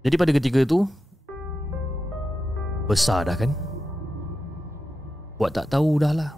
Jadi pada ketika tu, Besar dah kan Buat tak tahu dah lah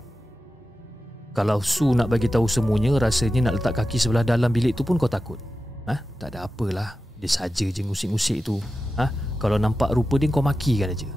Kalau Su nak bagi tahu semuanya Rasanya nak letak kaki sebelah dalam bilik tu pun kau takut ha? Tak ada apalah Dia saja je ngusik-ngusik tu ha? Kalau nampak rupa dia kau maki kan aja.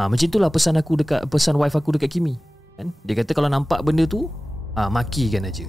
ha, Macam itulah pesan aku dekat Pesan wife aku dekat Kimi kan? Dia kata kalau nampak benda tu ha, Maki kan aja.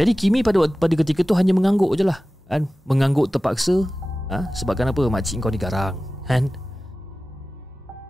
Jadi Kimi pada pada ketika tu hanya mengangguk je lah kan? Mengangguk terpaksa ha? Sebabkan apa makcik kau ni garang kan?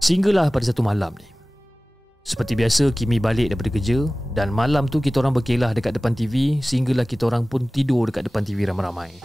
Sehinggalah pada satu malam ni. Seperti biasa Kimi balik daripada kerja Dan malam tu kita orang berkelah dekat depan TV Sehinggalah kita orang pun tidur dekat depan TV ramai-ramai.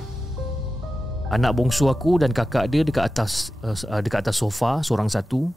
Anak bongsu aku dan kakak dia dekat atas uh, dekat atas sofa seorang satu.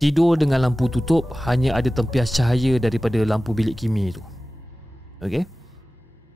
Tidur dengan lampu tutup Hanya ada tempias cahaya daripada lampu bilik Kimi tu. Okay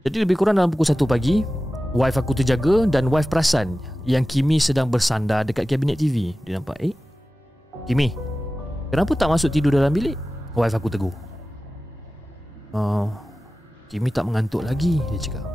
Jadi lebih kurang dalam pukul 1 pagi Wife aku terjaga dan wife perasan Yang Kimi sedang bersandar dekat kabinet TV Dia nampak eh Kimi Kenapa tak masuk tidur dalam bilik? Wife aku tegur. Uh, Kimi tak mengantuk lagi Dia cakap.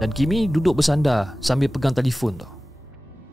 Dan Kimi duduk bersandar Sambil pegang telefon tau.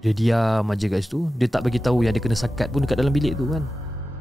Dia diam aja kat situ. Dia tak bagi tahu yang dia kena sakat pun Dekat dalam bilik tu kan.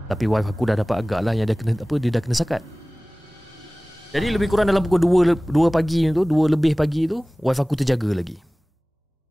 Tapi wife aku dah dapat agak lah Yang dia kena apa Dia dah kena sakat Jadi lebih kurang dalam pukul 2, 2 pagi tu 2 lebih pagi tu Wife aku terjaga lagi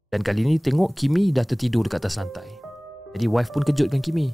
Dan kali ni tengok Kimi dah tertidur dekat atas lantai jadi wife pun kejut dengan Kimi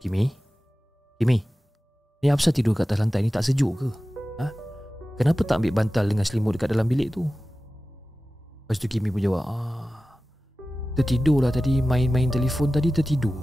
Kimi Kimi Ni apa tidur kat atas lantai ni tak sejuk ke? Ha? Kenapa tak ambil bantal dengan selimut dekat dalam bilik tu? Lepas tu Kimi pun jawab ah, Tertidur lah tadi Main-main telefon tadi tertidur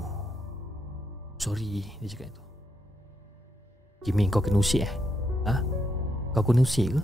Sorry Dia cakap itu Kimi kau kena usik eh? Kau kena usik ke?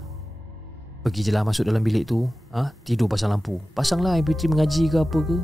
Pergi je lah masuk dalam bilik tu. Ha? Tidur pasang lampu. Pasanglah MP3 mengaji ke apa ke.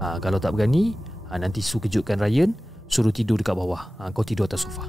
Ha, Kalau tak berani ha, Nanti su kejutkan Ryan Suruh tidur dekat bawah. Ha, Kau tidur atas sofa.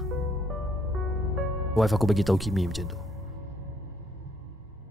Wife aku bagi tahu Kimi macam tu.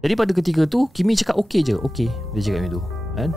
Jadi pada ketika tu Kimi cakap okey je. Okey Dia cakap macam tu kan?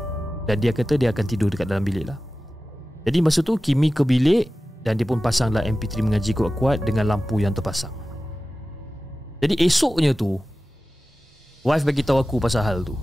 Dan dia kata dia akan tidur dekat dalam bilik lah. Jadi masa tu Kimi ke bilik Dan dia pun pasanglah MP3 mengaji kuat-kuat Dengan lampu yang terpasang Jadi esoknya tu Wife bagi tahu aku pasal hal tu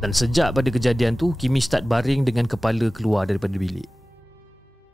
Dan sejak pada kejadian tu Kimi start baring dengan kepala keluar daripada bilik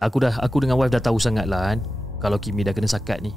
Aku dah aku dengan wife dah tahu sangat lah kan Kalau Kimi dah kena sakat ni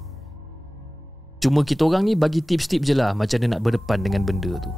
Cuma kita orang ni bagi tips-tips je lah Macam dia nak berdepan dengan benda tu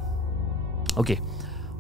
Okay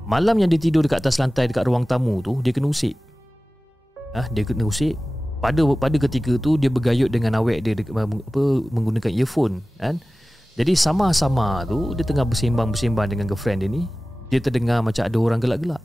Malam yang dia tidur dekat atas lantai dekat ruang tamu tu dia kena usik. Ah, ha, dia kena usik. Pada pada ketika tu dia bergayut dengan awek dia dekat, apa menggunakan earphone kan. Jadi sama-sama tu dia tengah bersembang-bersembang dengan girlfriend dia ni, dia terdengar macam ada orang gelak-gelak.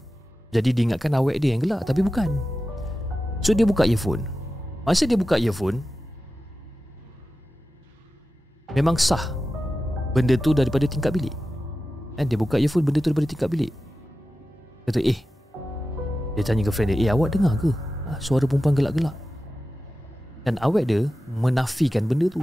Jadi dia ingatkan awek dia yang gelak tapi bukan. So dia buka earphone. Masa dia buka earphone memang sah benda tu daripada tingkat bilik. Dan dia buka earphone benda tu daripada tingkat bilik. Kata eh Dia tanya girlfriend dia Eh awak dengar ke ha, Suara perempuan gelak-gelak Dan awak dia Menafikan benda tu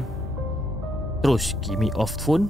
Terus Kimi off phone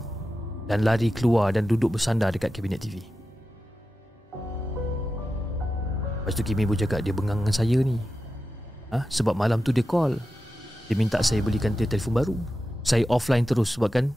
Dan lari keluar Dan duduk bersandar Dekat kabinet TV Lepas tu Kimi pun cakap Dia bengang dengan saya ni ha? Sebab malam tu dia call Dia minta saya belikan dia telefon baru Saya offline terus Sebab kan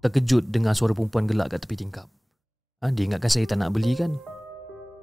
Terkejut dengan suara perempuan gelak kat tepi tingkap ha? Dia ingatkan saya tak nak beli kan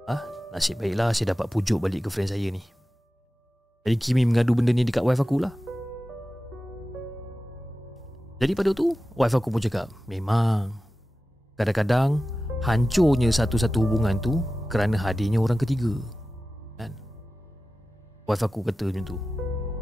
Ah, nasib baiklah saya dapat pujuk balik girlfriend saya ni. Jadi Kimi mengadu benda ni dekat wife aku lah. Jadi pada tu, wife aku pun cakap, memang kadang-kadang hancurnya satu-satu hubungan tu kerana hadirnya orang ketiga. Kan? Wife aku kata macam tu.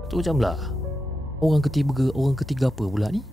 Tu macam lah. Orang ketiga, orang ketiga apa pula ni?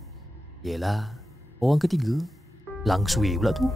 Yelah, orang ketiga langsui pula tu.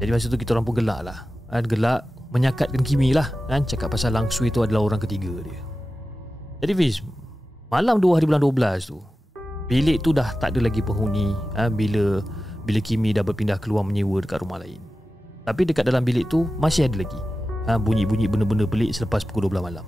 Jadi masa tu kita orang pun gelak lah kan? Gelak menyakatkan Kimi lah kan? Cakap pasal Langsui tu adalah orang ketiga dia Jadi Fiz Malam 2 hari bulan 12 tu Bilik tu dah tak ada lagi penghuni ha? Bila bila Kimi dah berpindah keluar menyewa dekat rumah lain Tapi dekat dalam bilik tu masih ada lagi ha? Bunyi-bunyi benda-benda pelik selepas pukul 12 malam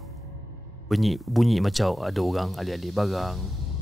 Bunyi, bunyi macam ada orang alih-alih barang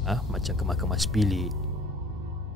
ha? Macam kemas-kemas bilik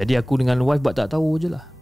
Jadi aku dengan wife buat tak tahu je lah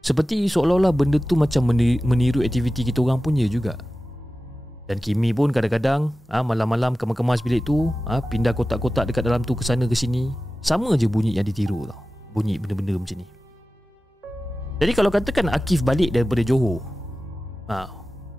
seperti seolah-olah benda tu macam meniru aktiviti kita orang punya juga. Dan Kimi pun kadang-kadang ha, malam-malam kemas-kemas bilik tu, ha, pindah kotak-kotak dekat dalam tu ke sana ke sini. Sama je bunyi yang ditiru tau. Bunyi benda-benda macam ni. Jadi kalau katakan Akif balik daripada Johor, ha,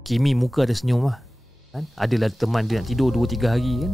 Kimi muka ada senyum lah. Kan? Adalah teman dia nak tidur 2-3 hari kan.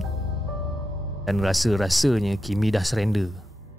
Dan rasa-rasanya Kimi dah surrender.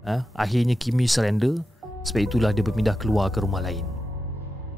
Ha? Akhirnya Kimi surrender sebab itulah dia berpindah keluar ke rumah lain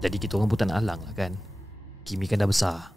Jadi kita orang pun tak nak alang lah kan Kimi kan dah besar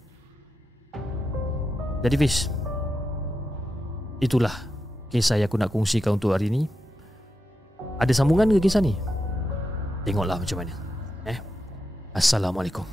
Jadi Fish Itulah Kisah yang aku nak kongsikan untuk hari ini Ada sambungan ke kisah ni? Tengoklah macam mana. Eh? Assalamualaikum.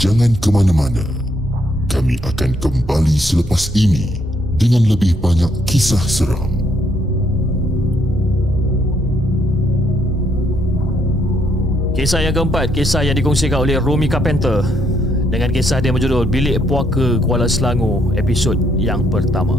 Jangan ke mana-mana. Kami akan kembali selepas ini dengan lebih banyak kisah seram. Kisah yang keempat, kisah yang dikongsikan oleh Rumi Carpenter dengan kisah dia berjudul Bilik Puaka Kuala Selangor episod yang pertama.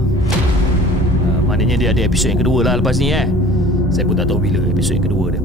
Uh, maknanya dia ada episod yang kedua lah lepas ni eh. Saya pun tak tahu bila episod yang kedua dia.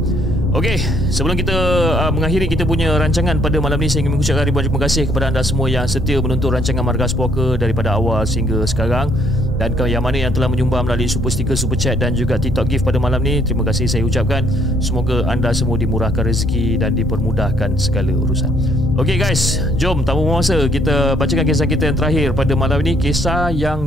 Okey, sebelum kita uh, mengakhiri kita punya rancangan pada malam ni saya ingin mengucapkan ribuan terima kasih kepada anda semua yang setia menonton rancangan Margas Poker daripada awal sehingga sekarang dan ke yang mana yang telah menyumbang melalui super sticker, super chat dan juga TikTok gift pada malam ni. Terima kasih saya ucapkan. Semoga anda semua dimurahkan rezeki dan dipermudahkan segala urusan. Okey guys, jom tanpa masa kita bacakan kisah kita yang terakhir pada malam ini kisah yang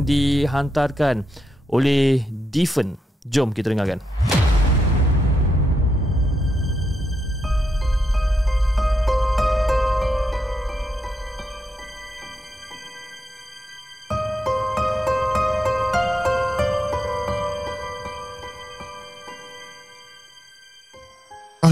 dihantarkan oleh Difen. Jom kita dengarkan.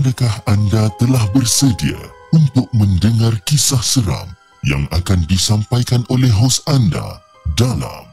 Adakah anda telah bersedia untuk mendengar kisah seram yang akan disampaikan oleh hos anda dalam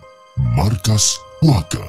Markas Puaka?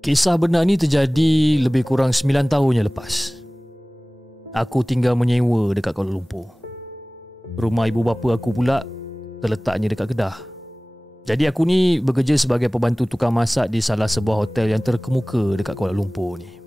Kisah benar ni terjadi lebih kurang 9 tahun yang lepas. Aku tinggal menyewa dekat Kuala Lumpur. Rumah ibu bapa aku pula terletaknya dekat Kedah. Jadi aku ni bekerja sebagai pembantu tukang masak di salah sebuah hotel yang terkemuka dekat Kuala Lumpur ni.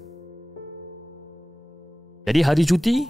Jadi hari cuti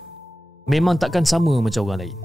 memang takkan sama macam orang lain.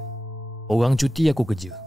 Orang cuti aku kerja.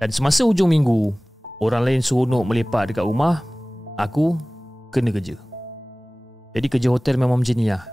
Dan semasa hujung minggu, orang lain seronok melepak dekat rumah, aku kena kerja. Jadi kerja hotel memang macam ni lah.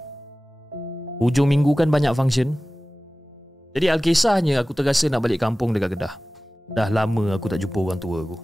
Hujung minggu kan banyak function. Jadi alkisahnya aku terasa nak balik kampung dekat Kedah. Dah lama aku tak jumpa orang tua aku.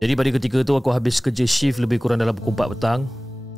Jadi pada ketika tu aku habis kerja shift lebih kurang dalam pukul 4 petang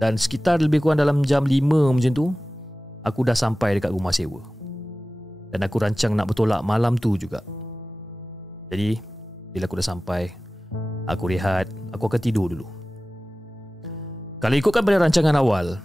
dan sekitar lebih kurang dalam jam 5 macam tu aku dah sampai dekat rumah sewa. Dan aku rancang nak bertolak malam tu juga. Jadi bila aku dah sampai aku rehat, aku akan tidur dulu. Kalau ikutkan pada rancangan awal,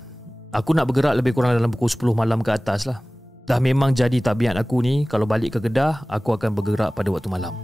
aku nak bergerak lebih kurang dalam pukul 10 malam ke atas lah. Dah memang jadi tabiat aku ni, kalau balik ke Kedah, aku akan bergerak pada waktu malam.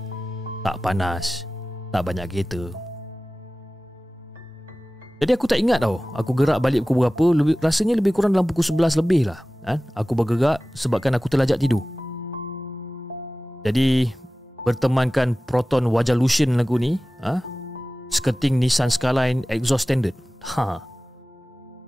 Tak panas, tak banyak kereta. Jadi aku tak ingat tau, aku gerak balik pukul berapa, lebih, rasanya lebih kurang dalam pukul 11 lebih lah. Kan? Aku bergerak sebabkan aku terlajak tidur. Jadi, bertemankan Proton Wajah Lucian lagu ni, ha? seketing Nissan Skyline exhaust standard. Ha.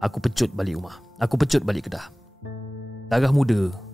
Aku pecut balik rumah. Aku pecut balik Kedah. Darah muda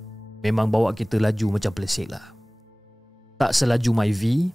memang bawa kita laju macam pelesik lah. Tak selaju MyV.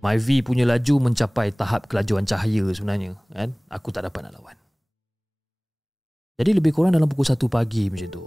MyV punya laju mencapai tahap kelajuan cahaya sebenarnya. Kan? Aku tak dapat nak lawan. Jadi lebih kurang dalam pukul 1 pagi macam tu.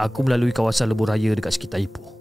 Aku melalui kawasan lebuh raya dekat sekitar Ipoh.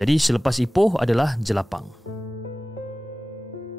Jadi selepas Ipoh adalah Jelapang.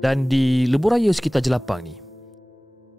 Dan di lebuh raya sekitar Jelapang ni,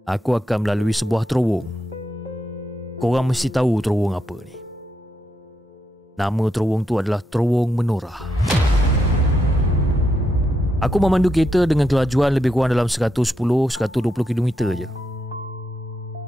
aku akan melalui sebuah terowong. Korang mesti tahu terowong apa ni. Nama terowong tu adalah Terowong Menorah. Aku memandu kereta dengan kelajuan lebih kurang dalam 110-120 km je.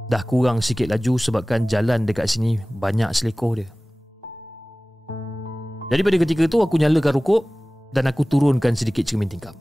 Dah kurang sikit laju sebabkan jalan dekat sini banyak selekoh dia. Jadi pada ketika tu aku nyalakan rokok dan aku turunkan sedikit cermin tingkap.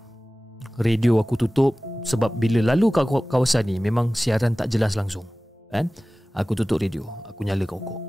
Radio aku tutup sebab bila lalu kawasan ni memang siaran tak jelas langsung kan aku tutup radio aku nyala rokok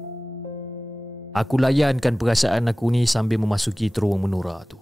aku layankan perasaan aku ni sambil memasuki terowong menora tu.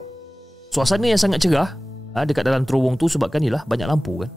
Suasana yang sangat cerah ha, dekat dalam terowong tu sebabkan ni lah banyak lampu kan?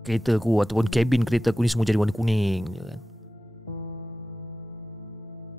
Kereta aku ataupun kabin kereta aku ni semua jadi warna kuning je kan?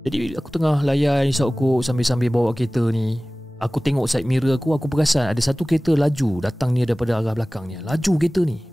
Jadi aku tengah layan isap rokok sambil-sambil bawa kereta ni Aku tengok side mirror aku Aku perasan ada satu kereta laju Datang ni daripada arah belakangnya. Laju kereta ni.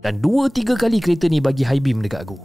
Dan dua tiga kali kereta ni bagi high beam dekat aku.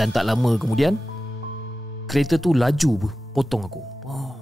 Dan tak lama kemudian Kereta tu laju Potong aku. Oh,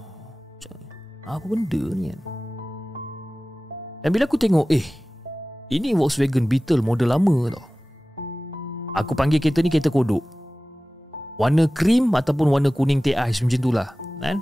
Apa benda ni kan Dan bila aku tengok Eh Ini Volkswagen Beetle model lama tau. Aku panggil kereta ni kereta kodok. Warna krim ataupun warna kuning teh ais macam tu lah Kan?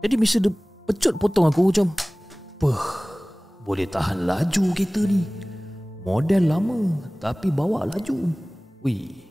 Jadi masa dia pecut potong aku macam Puh, boleh tahan laju kereta ni. Model lama tapi bawa laju. Wih,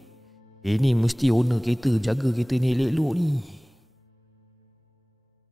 ini mesti owner kereta jaga kereta ni elok-elok ni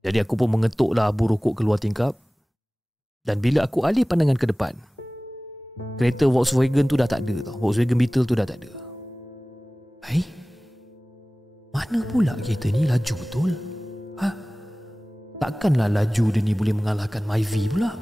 Jadi aku pun mengetuk lah abu rokok keluar tingkap Dan bila aku alih pandangan ke depan Kereta Volkswagen tu dah tak ada tau Volkswagen Beetle tu dah tak ada Hai? Mana pula kereta ni laju betul? Ha? Takkanlah laju dia ni boleh mengalahkan Myvi pula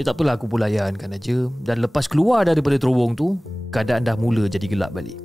Ya tak apalah aku pun layankan aja Dan lepas keluar daripada terowong tu Keadaan dah mula jadi gelap balik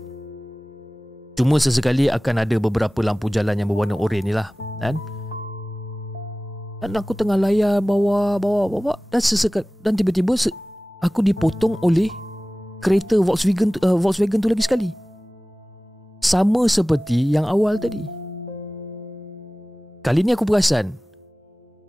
Cuma sesekali akan ada beberapa lampu jalan yang berwarna oranye ni lah kan? Dan aku tengah layan bawa bawa bawa dan sesekali dan tiba-tiba se- aku dipotong oleh kereta Volkswagen tu, uh, Volkswagen tu lagi sekali. Sama seperti yang awal tadi. Kali ni aku perasan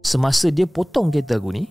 Semasa dia potong kereta aku ni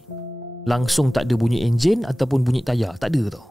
Langsung tak ada bunyi enjin Ataupun bunyi tayar. Tak ada tau.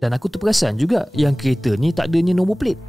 Dan aku terperasan juga Yang kereta ni tak adanya nombor plate.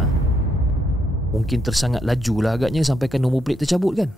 Ha? Mungkin tersangat laju lah agaknya Sampaikan nombor plate tercabut kan?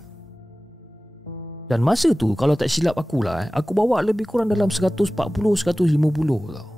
Dan masa tu Kalau tak silap aku lah eh, Aku bawa lebih kurang dalam 140-150 tau.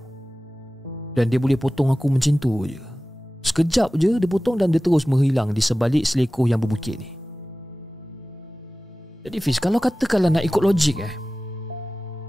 Dan dia boleh potong aku macam tu je. Sekejap je dia potong Dan dia terus menghilang Di sebalik selekoh yang berbukit ni Jadi Fiz Kalau katakanlah nak ikut logik eh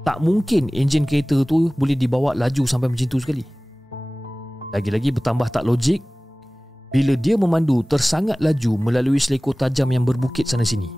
tak mungkin enjin kereta tu boleh dibawa laju sampai macam tu sekali. Lagi-lagi bertambah tak logik bila dia memandu tersangat laju melalui selekor tajam yang berbukit sana sini.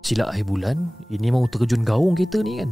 Silap akhir bulan, ini mau terjun gaung kereta ni kan.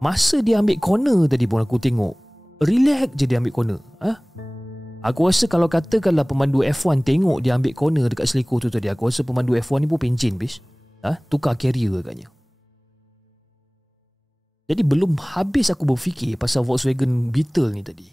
Masa dia ambil corner tadi pun aku tengok, relax je dia ambil corner. Ha? Aku rasa kalau katakanlah pemandu F1 tengok dia ambil corner dekat selekor tu tadi, aku rasa pemandu F1 ni pun pencin bis ha? tukar carrier agaknya. Jadi belum habis aku berfikir pasal Volkswagen Beetle ni tadi.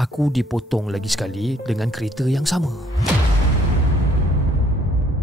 Aku dipotong lagi sekali dengan kereta yang sama.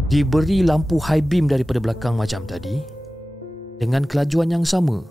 Diberi lampu high beam daripada belakang macam tadi dengan kelajuan yang sama.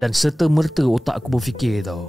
Dan serta merta otak aku berfikir tau.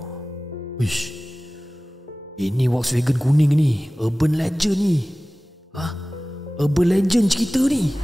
Wish. Ini Volkswagen kuning ni, urban legend ni. Hah? urban legend cerita ni.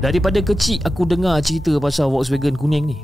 Daripada kecil aku dengar cerita pasal Volkswagen kuning ni.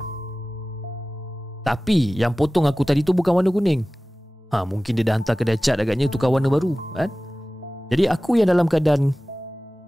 Tapi yang potong aku tadi tu bukan warna kuning. Ha mungkin dia dah hantar kedai cat agaknya tukar warna baru kan? Jadi aku yang dalam keadaan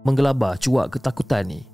Menggelabar cuak ketakutan ni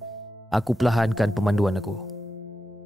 Aku perlahankan pemanduan aku.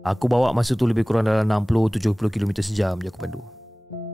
Aku bawa masa tu lebih kurang dalam 60-70 km sejam je aku pandu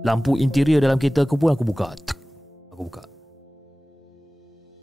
Lampu interior dalam kereta aku pun aku buka Aku buka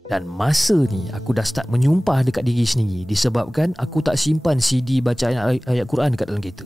dan masa ni aku dah start menyumpah dekat diri sendiri disebabkan aku tak simpan CD bacaan ayat, Quran dekat dalam kereta.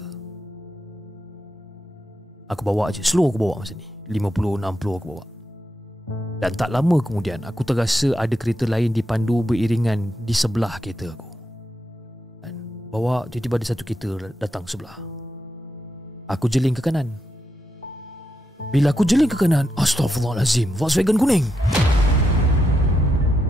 Aku bawa aje, slow aku bawa masa ni. 50 60 aku bawa. Dan tak lama kemudian aku terasa ada kereta lain dipandu beriringan di sebelah kereta aku. Dan bawa tiba-tiba ada satu kereta datang sebelah. Aku jeling ke kanan. Bila aku jeling ke kanan, astagfirullahalazim, Volkswagen kuning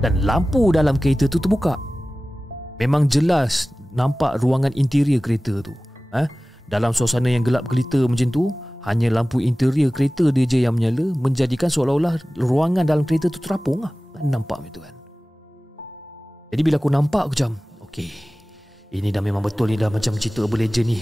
dan lampu dalam kereta tu terbuka. Memang jelas nampak ruangan interior kereta tu. Eh? Dalam suasana yang gelap gelita macam tu, hanya lampu interior kereta dia je yang menyala menjadikan seolah-olah ruangan dalam kereta tu terapung lah. Nampak macam tu kan. Jadi bila aku nampak aku macam, okey. Ini dah memang betul ni dah macam cerita urban legend ni.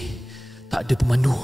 Tak ada pemandu.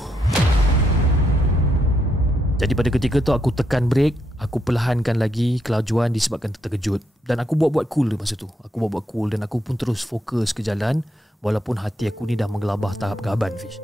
Jadi pada ketika tu aku tekan brake, aku perlahankan lagi kelajuan disebabkan terkejut dan aku buat-buat cool masa tu. Aku buat-buat cool dan aku pun terus fokus ke jalan walaupun hati aku ni dah menggelabah tahap gaban fish.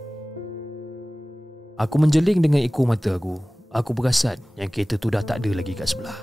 Aku menjeling dengan ekor mata aku. Aku perasan yang kereta tu dah tak ada lagi kat sebelah.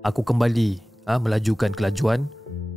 Aku kembali ha, melajukan kelajuan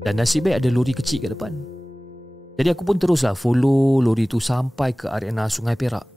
dan nasib baik ada lori kecil kat depan. Jadi aku pun teruslah follow lori tu sampai ke arena Sungai Perak.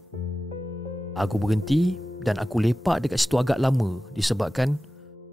Aku berhenti dan aku lepak dekat situ agak lama disebabkan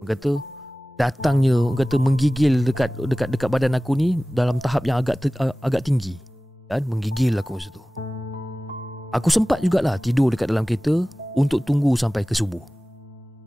orang kata datangnya orang kata menggigil dekat dekat dekat badan aku ni dalam tahap yang agak agak tinggi dan menggigil aku masa tu. Aku sempat jugalah tidur dekat dalam kereta untuk tunggu sampai ke subuh.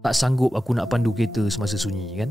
Tak sanggup aku nak pandu kereta semasa sunyi kan.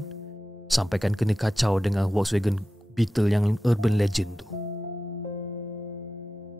Sampaikan kena kacau dengan Volkswagen Beetle yang urban legend tu.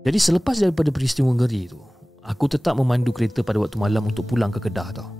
Jadi selepas daripada peristiwa ngeri tu, Aku tetap memandu kereta pada waktu malam untuk pulang ke Kedah tau.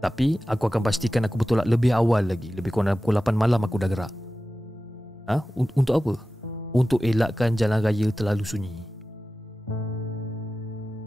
Tapi aku akan pastikan aku bertolak lebih awal lagi. Lebih kurang pukul 8 malam aku dah gerak. Ha? Untuk apa? Untuk elakkan jalan raya terlalu sunyi.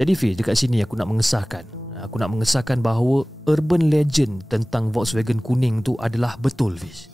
Jadi Fiz, dekat sini aku nak mengesahkan. Aku nak mengesahkan bahawa urban legend tentang Volkswagen kuning tu adalah betul Fiz.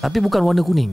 Tapi bukan warna kuning.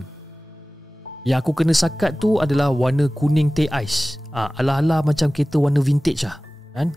Yang aku kena sakat tu adalah warna kuning teh ais. Ah, ala-ala macam kereta warna vintage lah. Kan?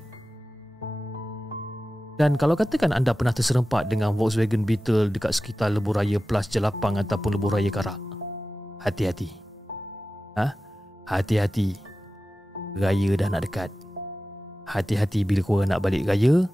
Dan kalau katakan anda pernah terserempak dengan Volkswagen Beetle dekat sekitar lebuh raya Plus Jelapang ataupun lebuh raya Karak. Hati-hati. Ha? Hati-hati. Raya dah nak dekat. Hati-hati bila korang nak balik raya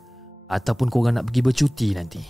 ataupun korang nak pergi bercuti nanti.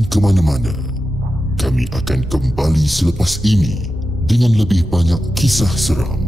Jangan ke mana-mana. Kami akan kembali selepas ini dengan lebih banyak kisah seram.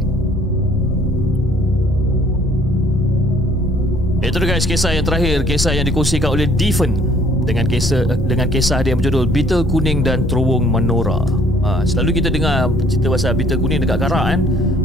Itu guys kisah yang terakhir Kisah yang dikongsikan oleh Deven dengan kisah dengan kisah dia berjudul Beetle Kuning dan Terowong Menora. Ha, selalu kita dengar cerita pasal Beetle Kuning dekat Karak kan.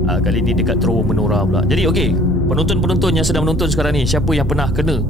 Ha, kali ni dekat Terowong Menora pula. Jadi okey, penonton-penonton yang sedang menonton sekarang ni, siapa yang pernah kena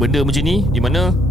benda macam ni di mana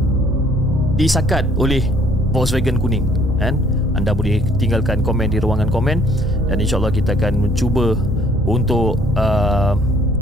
disakat oleh Volkswagen kuning kan? Anda boleh tinggalkan komen di ruangan komen dan insyaAllah kita akan mencuba untuk uh,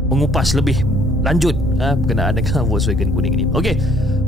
mengupas lebih lanjut uh, berkenaan dengan Volkswagen kuning ini. Okey,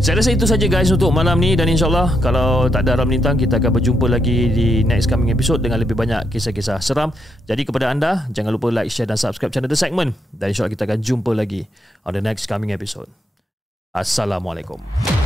saya rasa itu saja guys untuk malam ni dan insyaAllah kalau tak ada aram lintang kita akan berjumpa lagi di next coming episode dengan lebih banyak kisah-kisah seram. Jadi kepada anda, jangan lupa like, share dan subscribe channel The Segment dan insyaAllah kita akan jumpa lagi on the next coming episode. Assalamualaikum.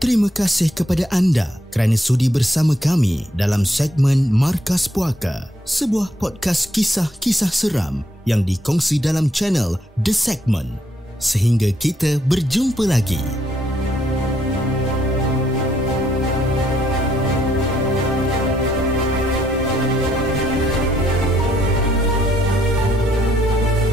Terima kasih kepada anda kerana sudi bersama kami dalam segmen Markas Puaka, sebuah podcast kisah-kisah seram yang dikongsi dalam channel The Segment. Sehingga kita berjumpa lagi.